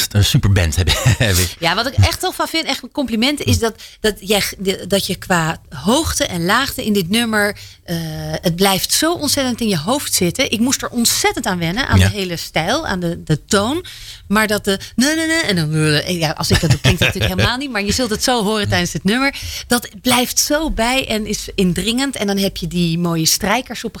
een superband hebben. heb ik. Ja, wat ik echt tof van vind, echt een compliment, is dat, dat, jij, dat je qua hoogte en laagte in dit nummer, eh, het blijft zo ontzettend in je hoofd zitten. Ik moest er ontzettend aan wennen, aan Ja. de hele stijl, aan de, de toon. Maar dat de, nee, nee, nee, en dan, ja, als ik dat doe, klinkt dat natuurlijk helemaal niet, maar je zult het zo horen tijdens het nummer. Dat blijft zo bij en is indringend. En dan heb je die mooie strijkers op een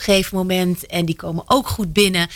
gegeven moment en die komen ook goed binnen.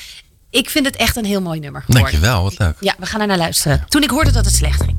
Ik vind het echt een heel mooi nummer geworden. Dankjewel, wat leuk. Ja, we gaan er naar luisteren. Toen ik hoorde dat het slecht ging.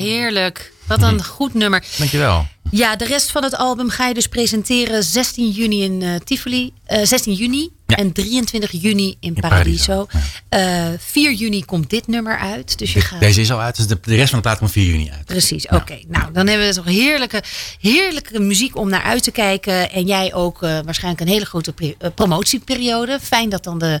Heerlijk. Wat een goed nummer. Dankjewel. Ja, de rest van het album ga je dus presenteren 16 juni in eh, Tivoli. eh, 16 juni Ja. en 23 juni in, In Paradiso. Paradiso, Eh, 4 juni komt dit nummer uit. Dus je gaat... Deze is al uit, dus de, de rest van de plaat komt 4 juni uit. Precies, oké. Nou, dan hebben we toch heerlijke, heerlijke muziek om naar uit te kijken. En jij ook eh, waarschijnlijk een hele grote eh, promotieperiode. Fijn dat dan de,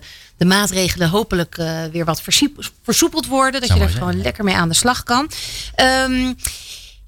de maatregelen hopelijk eh, weer wat versoepeld worden. Dat Zou je er gewoon lekker mee aan de slag kan. Ehm,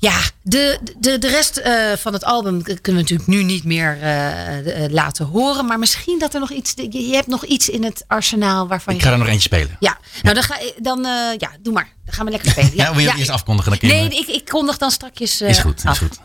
ja, de, de, de rest eh, van het album kunnen we natuurlijk nu niet meer eh, eh, laten horen. Maar misschien dat er nog iets... Je, je hebt nog iets in het arsenaal waarvan Ik je... ga er nog eentje spelen. Ja, nou dan ga dan eh, ja, doe maar. Dan gaan we lekker spelen. Ja, wil je het eerst afkondigen? Dan Nee, ik, ik kondig dan strakjes. Is goed, is af. goed.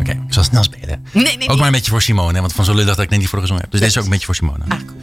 Oké, ik zal snel spelen. Nee, nee, nee. Ook maar een beetje voor Simone, hè, want van zo lullig dat ik net niet voor de gezongen heb. Dus deze is ook een beetje voor Simone. Ah, cool.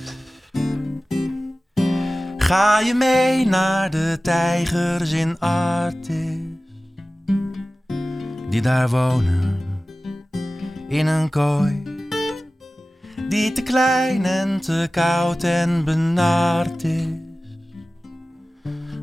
Ga je mee naar de tijgers in Artis? Die daar wonen in een kooi. Die te klein en te koud en benard is.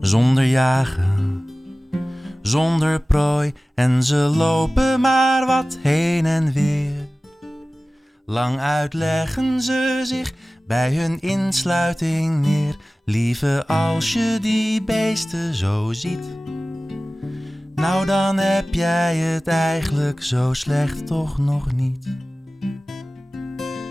Zonder jagen, zonder prooi. En ze lopen maar wat heen en weer. Lang uitleggen ze zich bij hun insluiting neer. Lieve, als je die beesten zo ziet. Nou, dan heb jij het eigenlijk zo slecht toch nog niet.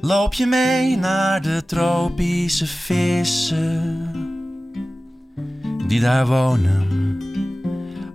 Loop je mee naar de tropische vissen die daar wonen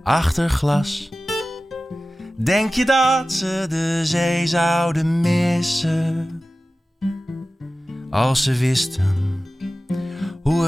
achter glas. Denk je dat ze de zee zouden missen? Als ze wisten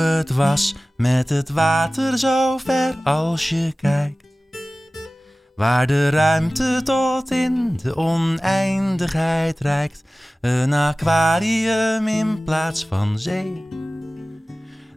het was met het water zo ver als je kijkt. Waar de ruimte tot in de oneindigheid reikt. Een aquarium in plaats van zee.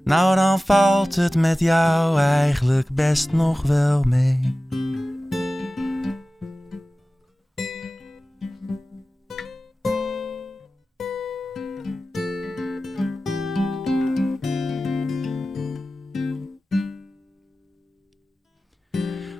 Nou, dan valt het met jou eigenlijk best nog wel mee.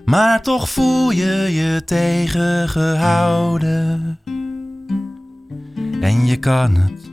Maar toch voel je je tegengehouden. En je kan het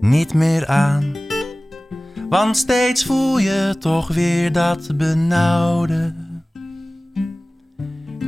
niet meer aan. Want steeds voel je toch weer dat benauwde.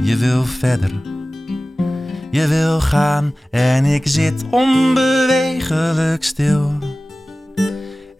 Je wil verder, je wil gaan en ik zit onbewegelijk stil.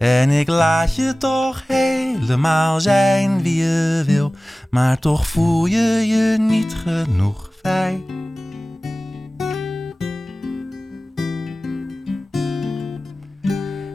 En ik laat je toch helemaal zijn wie je wil, maar toch voel je je niet genoeg vrij.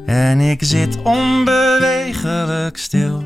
En ik zit onbewegelijk stil.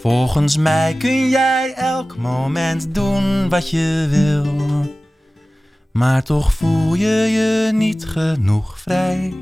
Volgens mij kun jij elk moment doen wat je wil. Maar toch voel je je niet genoeg vrij.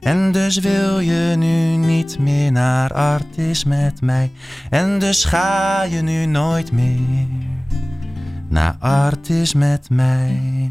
En dus wil je nu niet meer naar Artis met mij. En dus ga je nu nooit meer naar Artis met mij.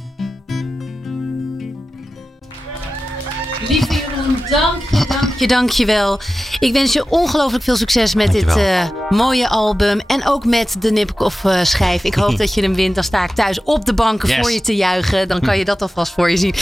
Dank je, dank je, dank je wel. Ik wens je ongelooflijk veel succes met dit eh, mooie album. En ook met de Nipkoff eh, schijf. Ik hoop dat je hem wint. Dan sta ik thuis op de banken Yes. voor je te juichen. Dan kan je dat alvast voor je zien.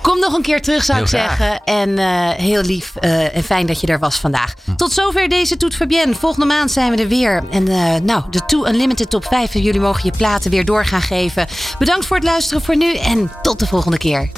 Kom nog een keer terug, zou Heel ik graag. zeggen. En eh, heel lief en fijn dat je er was vandaag. Hm. Tot zover deze Toet Fabienne. Volgende maand zijn we er weer. En nou, de Too Unlimited Top 5. Jullie mogen je platen weer door gaan geven. Bedankt voor het luisteren voor nu. En tot de volgende keer.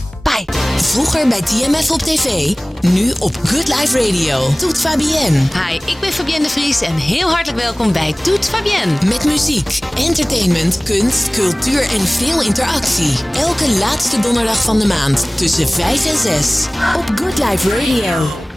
Vroeger bij TMF op tv, nu op Good Life Radio. Toet Fabienne. Hi, ik ben Fabienne de Vries en heel hartelijk welkom bij Toet Fabienne. Met muziek, entertainment, kunst, cultuur en veel interactie. Elke laatste donderdag van de maand tussen 5 en 6 op Good Life Radio.